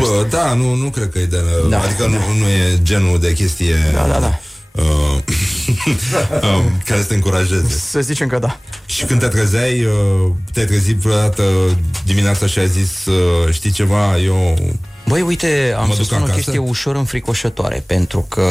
Bă, da, nu, nu cred că e de... Da, adică Nu, nu e genul de chestie... Da, da, da. Uh, um, care să te încurajeze. Să zicem că da. Și când te trezeai, uh, te-ai trezit vreodată dimineața și ai zis, uh, știi ceva, eu... Băi, uite, am Mă să duc spun o acasă? chestie ușor înfricoșătoare, pentru că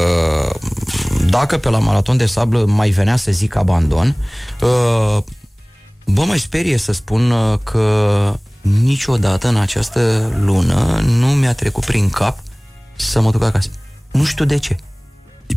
dacă pe la maraton de sablă mai venea să zic abandon, uh, bă, mă sperie să spun uh, că niciodată în această lună nu mi-a trecut prin cap să mă duc acasă. Nu știu de ce.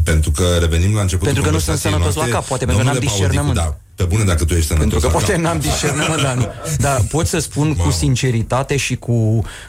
Pentru că revenim la începutul Pentru că nu sunt conversației sănătos noastre, la cap, poate pentru că domnule n-am Paudicu, discernământ. Da, pe bune dacă tu ești sănătos Pentru că la poate cap. n-am discernământ, dar nu. Dar pot să spun cu sinceritate și cu,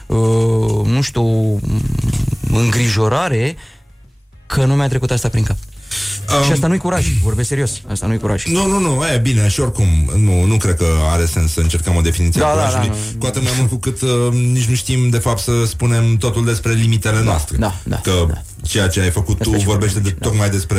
uh, nu știu, îngrijorare că nu mi-a trecut asta prin cap. Um, și asta nu-i curaj, vorbesc serios, asta nu-i curaj. Nu, nu, nu, e bine, și oricum nu, nu cred că are sens să încercăm o definiție Da, a da, curajului, da, nu. cu atât mai mult cu cât uh, nici nu știm de fapt să spunem totul despre limitele noastre. da, da, că ceea ce ai făcut tu vorbește de, tocmai despre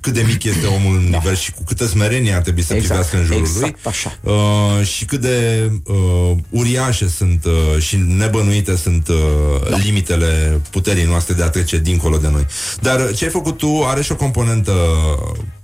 cât de mic este omul în univers și cu câtă smerenie ar trebui să Exact, privească în jurul exact lui. așa. Uh, și cât de uh, uriașe sunt uh, și nebănuite sunt uh, da. limitele puterii noastre de a trece dincolo de noi. Dar ce ai făcut tu are și o componentă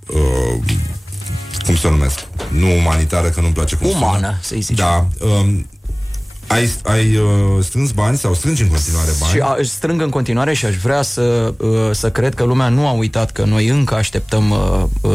uh, cum să o numesc? Nu umanitară, că nu-mi place cum Umană, sună. să-i zicem. Da. Um, ai, ai uh, strâns bani sau strângi în continuare bani? Și a, își strâng în continuare și aș vrea să, uh, să cred că lumea nu a uitat că noi încă așteptăm uh, uh,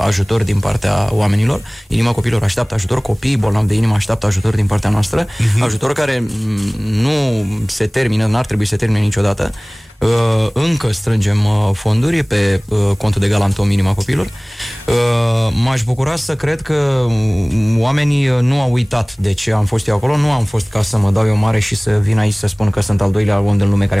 ajutor din partea oamenilor. Inima copilor așteaptă ajutor, copiii bolnavi de inimă așteaptă ajutor din partea noastră. Mhm. Ajutor care mm, nu se termină, n-ar trebui să se termine niciodată. Uh, încă strângem uh, fonduri pe uh, contul de galantom Inima Copilor. Uh, m-aș bucura să cred că mm, oamenii uh, nu au uitat de ce am fost eu acolo. Nu am fost ca să mă dau eu mare și să vin aici să spun că sunt al doilea om din lume care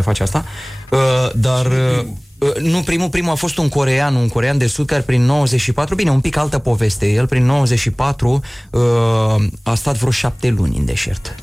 face asta. Uh, dar... Uh, Uh, nu, primul, primul a fost un corean, un corean de sud care prin 94, bine, un pic altă poveste, el prin 94 uh, a stat vreo șapte luni în deșert.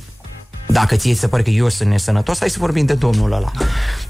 Dacă ție se pare că eu sunt nesănătos, hai să vorbim de domnul ăla.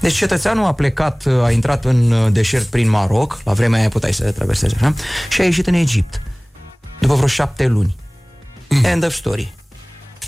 Deci cetățeanul a plecat, a intrat în uh, deșert prin Maroc, la vremea aia puteai să traversezi așa, și a ieșit în Egipt. După vreo șapte luni. End of story.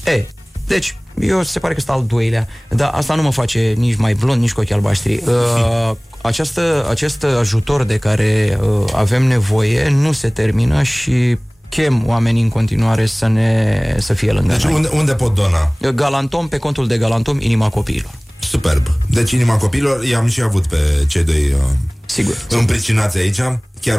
E, deci, eu se pare că sunt al doilea, dar asta nu mă face nici mai blond, nici cu ochii albaștri. Uh, această, acest ajutor de care uh, avem nevoie nu se termină și chem oamenii în continuare să ne să fie lângă Deci noi. unde, unde pot dona? Galantom pe contul de Galantom Inima Copiilor. Superb. Deci inima copilor, i-am și avut pe cei doi uh, Sigur. împricinați aici. Chiar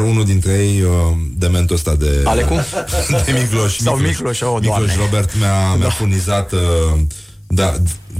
unul dintre ei, uh, dementul ăsta de... Ale cum? De Micloș. Sau Micloș, oh, Micloș Doamne. Robert mi-a, mi-a furnizat uh, Da,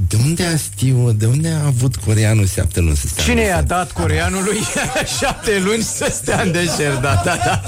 de unde a știu, de unde a avut coreanul șapte luni să stea Cine în i-a deșert? dat coreanului șapte luni să stea în deșert? Da, da, da.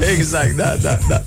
Exact, da, da, da.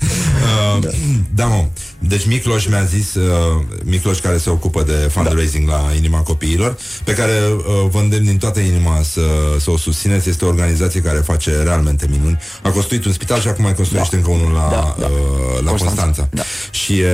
Uh, da, mă. Deci Micloș mi-a zis, uh, Micloș care se ocupă de fundraising da. la Inima Copiilor, pe care uh, vă îndemn din toată inima să, să o susțineți. Este o organizație care face realmente minuni. A construit un spital și acum mai construiește da. încă unul la, da, da. Uh, la Constanța. Constanța. Da. Și e...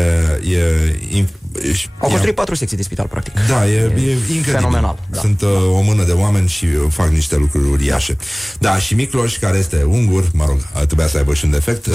e inf- și- Au e- construit patru secții de spital, practic. da, e, e incredibil. fenomenal, da. Sunt uh, o mână de oameni și uh, fac niște lucruri uriașe. Da, și Micloș, care este ungur, mă rog, a- trebuia să aibă și un defect, uh,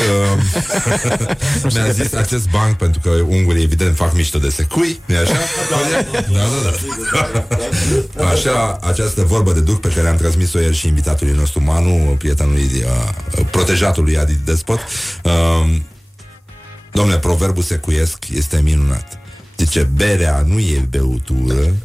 mi-a zis acest banc, pentru că ungurii evident fac mișto de secui, nu așa? Da, da, da. Așa, această vorbă de duc pe care am transmis-o ieri și invitatului nostru Manu, prietenului, uh, protejatului Adi Despot, uh, Domnule, proverbul secuiesc este minunat. Zice, berea nu e beutură,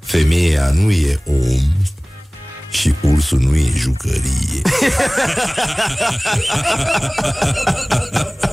femeia nu e om și ursul nu e jucărie.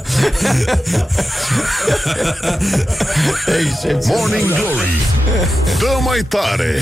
Morning Glory Dă mai tare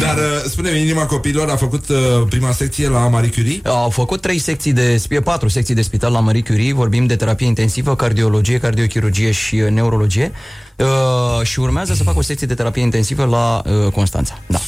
Dar uh, spune-mi, inima copiilor a făcut uh, prima secție la Marie Curie? Au făcut trei secții de spi- patru secții de spital la Marie Curie, vorbim de terapie intensivă, cardiologie, cardiochirurgie și uh, neurologie. Uh, și urmează să fac o secție de terapie intensivă la uh, Constanța. Da.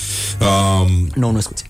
Um, nou născuți.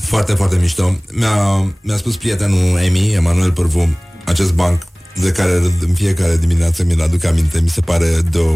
Foarte, foarte mișto. Mi-a, mi-a spus prietenul Emi, Emanuel Pârvu, acest banc de care în fiecare dimineață mi-l aduc aminte, mi se pare de o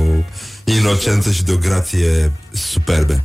inocență și de o grație superbe.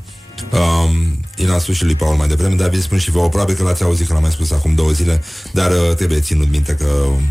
Um, i-l-am spus și lui Paul mai devreme, dar vi spun și vouă, probabil că l-ați auzit că l-am mai spus acum două zile, dar uh, trebuie ținut minte că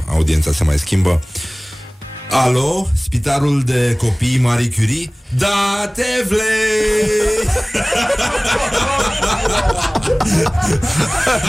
audiența se mai schimbă. Alo, spitalul de copii Marie Curie? Da, te vrei!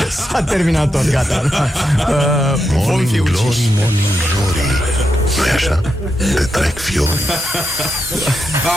S-a terminat tot, gata. Uh, vom Morning fi Glory, uciși. Morning Glory nu așa? Te trec fiori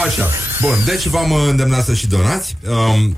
Așa. Bun, deci v-am uh, îndemnat să și donați. Um,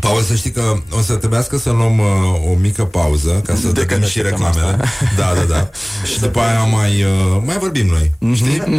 Paul, să știi că o să trebuiască să luăm uh, o mică pauză ca să De dăm când și așteptăm reclamele. Da, da, da. și după aia mai, uh, mai vorbim noi. Mhm, Știi?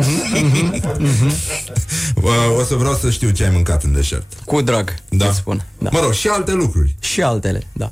uh, o să vreau să știu ce ai mâncat în deșert. Cu drag, Da. îți spun. Da. Mă rog, și alte lucruri. Și altele, da.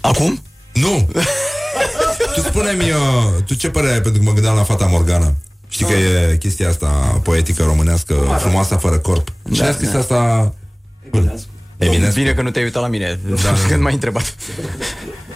Acum? Nu! tu spune-mi, uh, tu ce părere ai, pentru că mă gândeam la Fata Morgana. Știi că e chestia asta poetică românească, frumoasă fără corp. Cine Da, a scris da. asta? Eminescu. Bine că nu te-ai uitat la mine Da, da. când m-ai întrebat.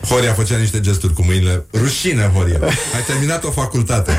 Horia făcea niște gesturi cu mâinile. Rușine, Horia. Ai terminat o facultate.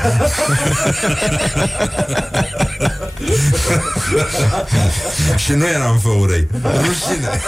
Și nu eram făurei. Rușine.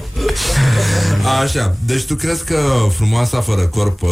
Așa. Deci tu crezi că frumoasa fără corp uh,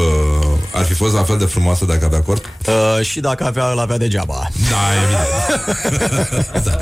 ar fi fost la fel de frumoasă dacă avea corp? Uh, și dacă avea, îl avea degeaba. Da, evident. da.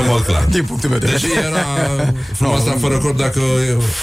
În mod clar. Din punctul meu de Deci vedere. era frumoasa Nu. fără corp dacă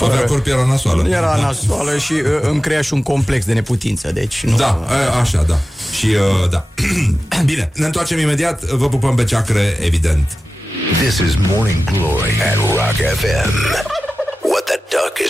avea corp era nasoală. Era nasoală și uh, îmi crea și un complex de neputință, deci nu... Da, a, așa, da. Și, uh, da. Bine, ne întoarcem imediat. Vă pupăm pe ceacre, evident. This is Morning Glory at Rock FM.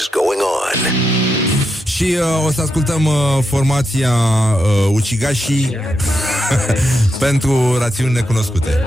What the duck is going on? Și uh, o să ascultăm uh, formația uh, Ucigashi pentru rațiuni necunoscute.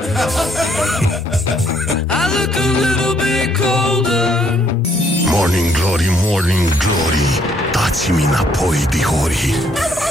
Morning Glory, Morning Glory Dați-mi înapoi, dihori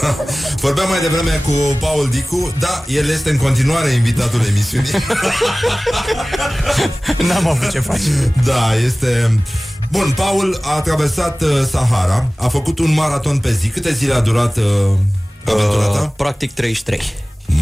Vorbeam mai devreme cu Paul Dicu Da, el este în continuare invitatul emisiunii N-am avut ce face. Da, este... Bun, Paul a traversat uh, Sahara A făcut un maraton pe zi Câte zile a durat uh, aventura ta? Uh, practic 33.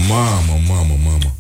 Mamă, mamă, mamă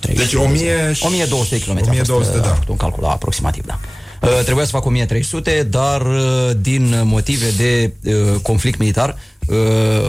Deci 1000 și- 1200 km 1200, da. Un calcul da, aproximativ, da. Uh, trebuia să fac 1300, dar uh, din motive de uh, conflict militar uh,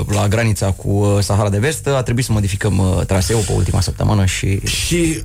la granița cu uh, Sahara de Vest, a trebuit să modificăm uh, traseul pe ultima săptămână și... Și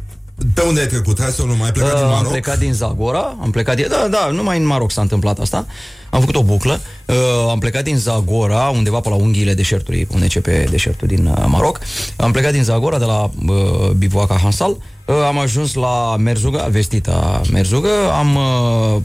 pe unde ai trecut? Hai să nu mai ai plecat din Uh, Am Maroc? plecat din Zagora, am plecat din... Da, da, numai în Maroc s-a întâmplat asta. Am făcut o buclă. Uh, am plecat din Zagora, undeva pe la unghiile deșertului, unde începe deșertul din uh, Maroc. Am plecat din Zagora, de la uh, Bivuaca Hansal. Uh, am ajuns la Merzuga, vestita Merzuga. Am uh,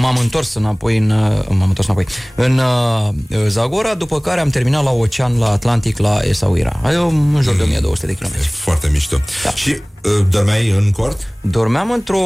m-am întors înapoi în, uh, m-am întors înapoi în uh, Zagora, după care am terminat la ocean, la Atlantic, la Essaouira. Ai în jur de 1200 de kilometri. Foarte mișto. Da. Și uh, dormeai în cort? Dormeam într-o,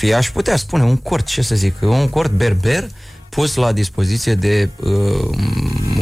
i-aș putea spune, un cort, ce să zic, un cort berber, pus la dispoziție de uh,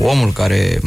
omul care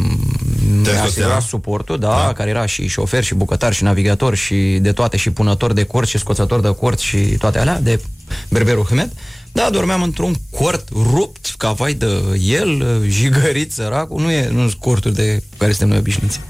mi-a însoțea? asigurat suportul, da, da, care era și șofer, și bucătar, și navigator, și de toate, și punător de cort, și scoțător de cort, și toate alea, de berberul Hmed. Da, dormeam într-un cort rupt, ca vai de el, jigărit, săracul, nu e nu corturi de care suntem noi obișnuiți.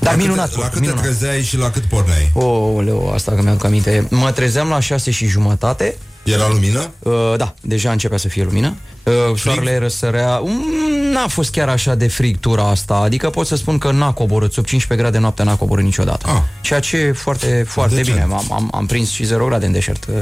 Dar la minunat, câte, la cort, câte minunat. trezeai și la cât porneai? Oh, leu, asta că mi-am aminte. Mă trezeam la șase și jumătate. Era lumină? Uh, da, deja începea să fie lumină. Uh, soarele răsărea. Mm, N-a fost chiar așa de frig tura asta. Adică pot să spun că n-a coborât. Sub 15 grade noaptea n-a coborât niciodată. Ah. Ceea ce e foarte, foarte Decent. bine. Am, am, am prins și 0 grade în deșert. uh,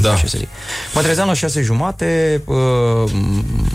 Da. Ce să zic. Mă trezeam la șase jumate. Uh,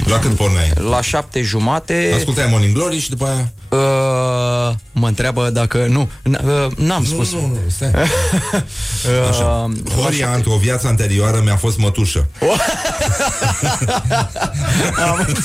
La cât porneai? la șapte jumate. Ascultai Morning Glory și după aia... Uh, mă întreabă dacă... Nu, n- uh, n-am spus. Nu, nu, nu, stai. Uh, Așa. Horia, într-o viață anterioară, mi-a fost mătușă. Am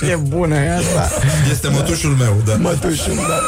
Ce bună e asta. Este mătușul meu, da. Mătușul, da.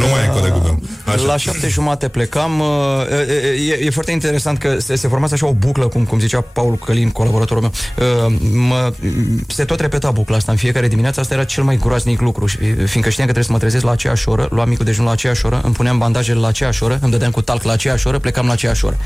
Nu mai e colegul meu. Așa. La șapte jumate plecam. uh, E, e, e foarte interesant că se, se formează așa o buclă, cum, cum zicea Paul Călin, colaboratorul meu. Uh, Mă, se tot repeta bucla asta în fiecare dimineață. Asta era cel mai groaznic lucru. Și, Fiindcă știam că trebuie să mă trezesc la aceeași oră, luam micul dejun la aceeași oră, îmi puneam bandajele la aceeași oră, îmi dădeam cu talc la aceeași oră, plecam la aceeași oră.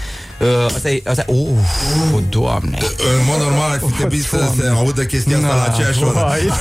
Uh, Asta e... Asta e uf, doamne. În mod normal ar fi trebuit să se audă chestia asta la aceeași oră. Vai.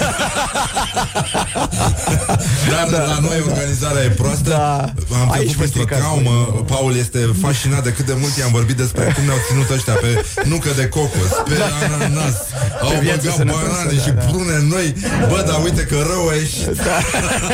Dar la noi organizarea e proastă. Da. Am Aici trecut vă printr-o stricați traumă. Paul este fascinat de cât de mult i-am vorbit despre cum ne-au ținut ăștia pe nucă de cocos, pe ananas. Au viață băgat sănătoasă, banane da, și da. prune în noi. Bă, dar uite că rău a ieșit.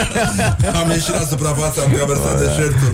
am ieșit la suprafață, am traversat deșertul.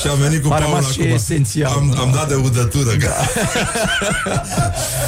și am venit cu A Paul rămas și acum. esențial. Am, am dat de udătură.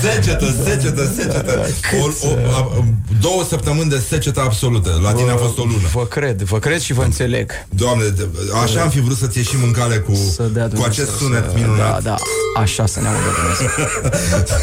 secetă, secetă, secetă. O, o, a, două săptămâni de secetă absolută. La tine a fost o lună. Vă cred, vă cred și vă înțeleg. Doamne, de- așa am fi vrut să-ți ieșim în cale cu, Să dea cu Dumnezeu acest să- sunet minunat. Da, da, așa să ne audă Dumnezeu.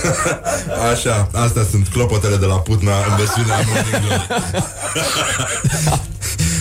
Așa, astea sunt clopotele de la Putna în versiunea Morning Glory.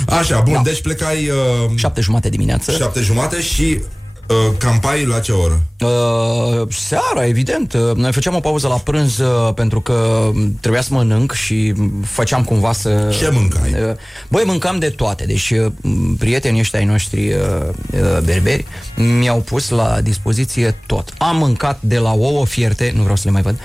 Așa, bun, deci plecai uh, Șapte jumate dimineață. șapte jumate și uh, campai la ce oră? Uh, seara, evident. Uh, Noi făceam o pauză la prânz uh, pentru că m, trebuia să mănânc și m, făceam cumva să... Ce mâncai? Uh, Băi, mâncam de toate. Deci uh, m, prietenii ăștia ai noștri uh, uh, berberi mi-au pus la dispoziție tot. Am mâncat de la ouă fierte, nu vreau să le mai văd,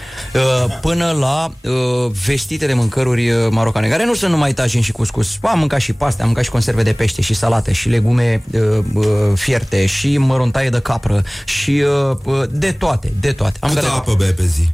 uh, până la uh, vestite de mâncăruri uh, marocane, care nu sunt numai tajin și cuscus. Am mâncat și paste, am mâncat și conserve de pește și salate și legume uh, uh, fierte și măruntaie de capră și uh, uh, de toate, de toate. Am Câtă mâncat de- apă bei pe zi?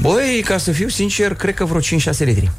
Băi, ca să fiu sincer, cred că vreo 5-6 litri.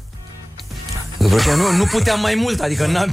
Vreo, nu, nu puteam mai mult, adică n-a-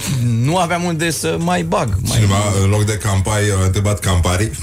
nu aveam unde să mai bag. Mai Cineva, în loc de campai, a întrebat camparii.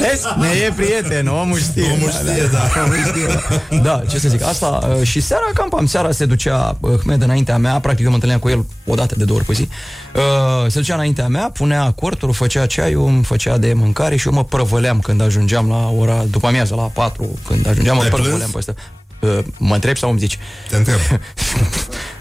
Vezi? Ne e prieten, omul știe. Omul știe, da. Omul știe. Da, ce să zic, asta uh, și seara campam, seara se ducea uh, Hmed înaintea mea, practic eu mă întâlneam cu el o dată de două ori pe zi. Uh, se ducea înaintea mea, punea cortul, făcea ceaiul, îmi făcea de mâncare și eu mă prăvăleam când ajungeam la ora după amiază, la 4, când ajungeam, mă Ai prăvăleam plâns? pe asta. Uh, mă întreb sau îmi zici? Te întreb.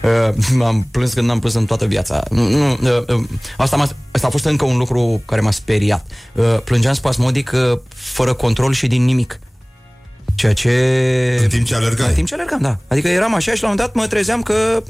Uh, am plâns când n-am plâns în toată viața. Nu, nu, uh, uh, asta, m-a, asta a fost încă un lucru care m-a speriat. Uh, plângeam spasmodic uh, fără control și din nimic. Ceea ce... În timp ce alergai. În timp ce alergam, da. Adică eram așa și la un moment dat mă trezeam că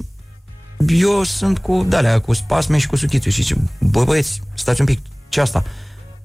eu sunt cu dalea, cu spasme și cu suchițuri și zice, bă băieți, stați un pic, ce asta?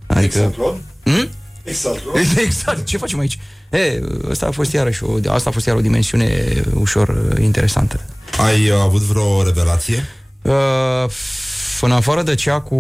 Adică... Hmm? Exact, ce facem aici? E, asta a fost iarăși o, asta a fost iar o dimensiune ușor uh, interesantă. Ai uh, avut vreo revelație? Uh, în afară de cea cu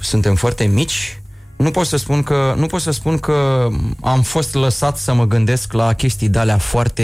suntem foarte mici, nu pot să spun că nu pot să spun că am fost lăsat să mă gândesc la chestii de alea foarte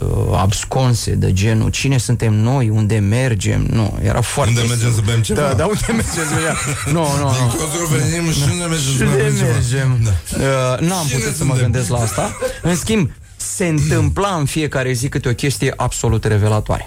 uh, absconse de genul cine suntem noi, unde mergem. Nu, era foarte Unde mergem să bem ceva? Da, da, unde mergem să bem? Nu, nu, Din nu. Kosovo venim și unde mergem să Unde bem ceva? mergem? Da. Uh, n-am Cine putut să mă suntem? gândesc la asta. În schimb, se întâmpla în fiecare zi câte o chestie absolut revelatoare.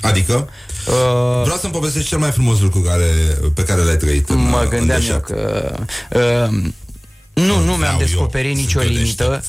Adică? Uh, Vreau să-mi povestești cel mai frumos lucru care, pe care l-ai trăit în, Mă în gândeam eu deșert. că... Uh, Nu, nu mi-am vreau descoperit eu, nicio sunt limită.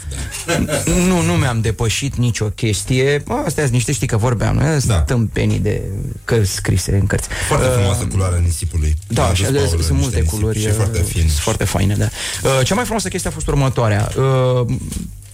Nu, nu mi-am depășit nicio chestie. Astea sunt niște, știi că vorbeam, nu? Da. Tâmpenii de cărți scrise în cărți. Foarte Uh, frumoasă culoarea nisipului. Da, Mi-a și adus Paul sunt niște multe nisip culori Și uh, foarte fin. sunt foarte faine, da. Uh, Cea mai frumoasă chestie a fost următoarea. Uh,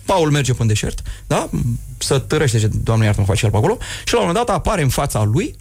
Paul merge pe deșert, da? Să târăște, ce doamne iartă mă face el pe acolo, și la un moment dat apare în fața lui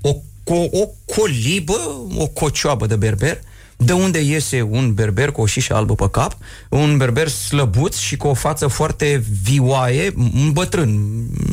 o, co- o colibă, o cocioabă de berber, de unde iese un berber cu o șișă albă pe cap, un berber slăbuț și cu o față foarte vioaie, un bătrân,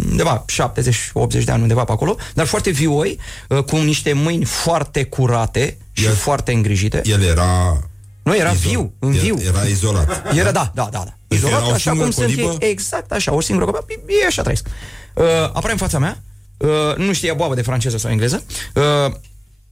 undeva 70-80 de ani, undeva pe acolo, dar foarte vioi, uh, cu niște mâini foarte curate și foarte îngrijite. El era... Nu, era izol- viu, în el- viu. Era izolat. Era, da, da, da. da. Deci Izolat, era o așa singură cum sunt colibă? ei. Exact așa, o singură colibă. E așa trăiesc. Uh, apare în fața mea, uh, nu știa boabă de franceză sau engleză, uh,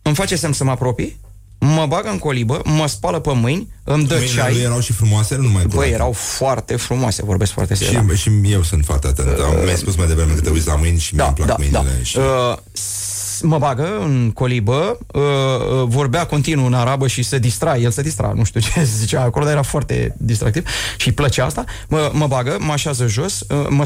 îmi face semn să mă apropii, mă bagă în colibă, mă spală pe mâini, îmi dă Mâinile ceai. lui erau și frumoase, nu numai Băi, curate. erau foarte frumoase, vorbesc foarte serios. Și, și eu sunt foarte atent. Uh, Mi-ai spus mai devreme că te uiți la mâini și mi-mi plac da, mâinile. da. Și... Uh, s- mă bagă în colibă, uh, uh, vorbea continuu în arabă și se distra, el se distra, nu știu ce zicea acolo, dar era foarte distractiv și îi plăcea asta. Mă, mă bagă, mă așează jos, uh, mă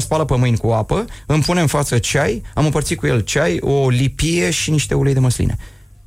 spală pe mâini cu apă, îmi pune în față ceai, am împărțit cu el ceai, o lipie și niște ulei de măsline.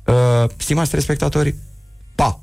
Uh, stimați telespectatori, pa!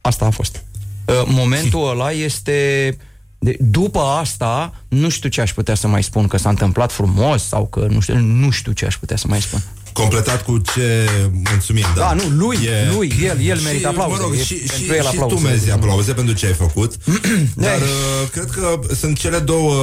Asta a fost. Uh, momentul ăla este... De, după asta, nu știu ce aș putea să mai spun, că s-a întâmplat frumos sau că nu știu, nu știu ce aș putea să mai spun. Completat cu ce mulțumim, da. Da, nu, lui, lui, el, el merită aplauze. Mă rog, E și, pentru și, el și aplauze. tu merzi aplauze pentru ce ai făcut. dar uh, cred că sunt cele două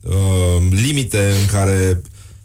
uh, limite în care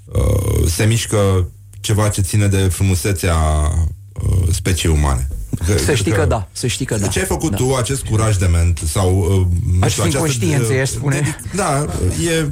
uh, se mișcă ceva ce ține de frumusețea uh, speciei umane. Că- Să cred știi că da, să știi că da. Ce ai făcut da. tu, acest curaj de ment sau... Uh, nu Aș știu, fi în această, conștiință, uh, i-aș spune. dedic- Da, e...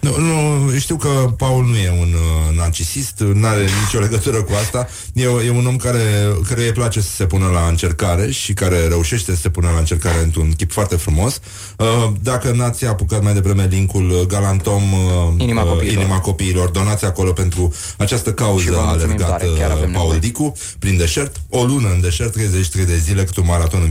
Nu, nu, știu că Paul nu e un uh, narcisist, nu are nicio legătură cu asta. E, e un om care, care îi place să se pună la încercare și care reușește să se pună la încercare într-un chip foarte frumos. Uh, dacă n-ați apucat mai devreme linkul uh, Galantom uh, Inima uh, copiilor. Inima copiilor, donați acolo pentru această Și cauză vă mulțumim alergat tare, chiar avem uh, Paul nevoie. Dicu prin deșert, o lună în deșert, 33 de zile, cât un maraton în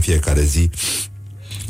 fiecare zi.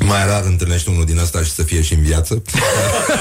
Mai rar întâlnești unul din ăsta și să fie și în viață.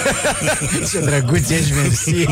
Ce drăguț ești, mersi.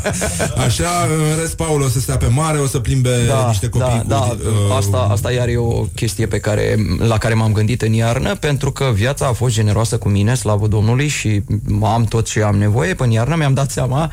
Așa, în rest, Paul o să stea pe mare, o să plimbe da, niște copii da, cu... da, uh, asta, asta iar e o chestie pe care, la care m-am gândit în iarnă, pentru că viața a fost generoasă cu mine, slavă Domnului, și am tot ce am nevoie. Până în iarnă mi-am dat seama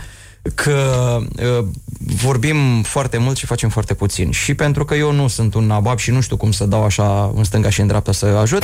că uh, vorbim foarte mult și facem foarte puțin. Și pentru că eu nu sunt un nabab și nu știu cum să dau așa în stânga și în dreapta să ajut,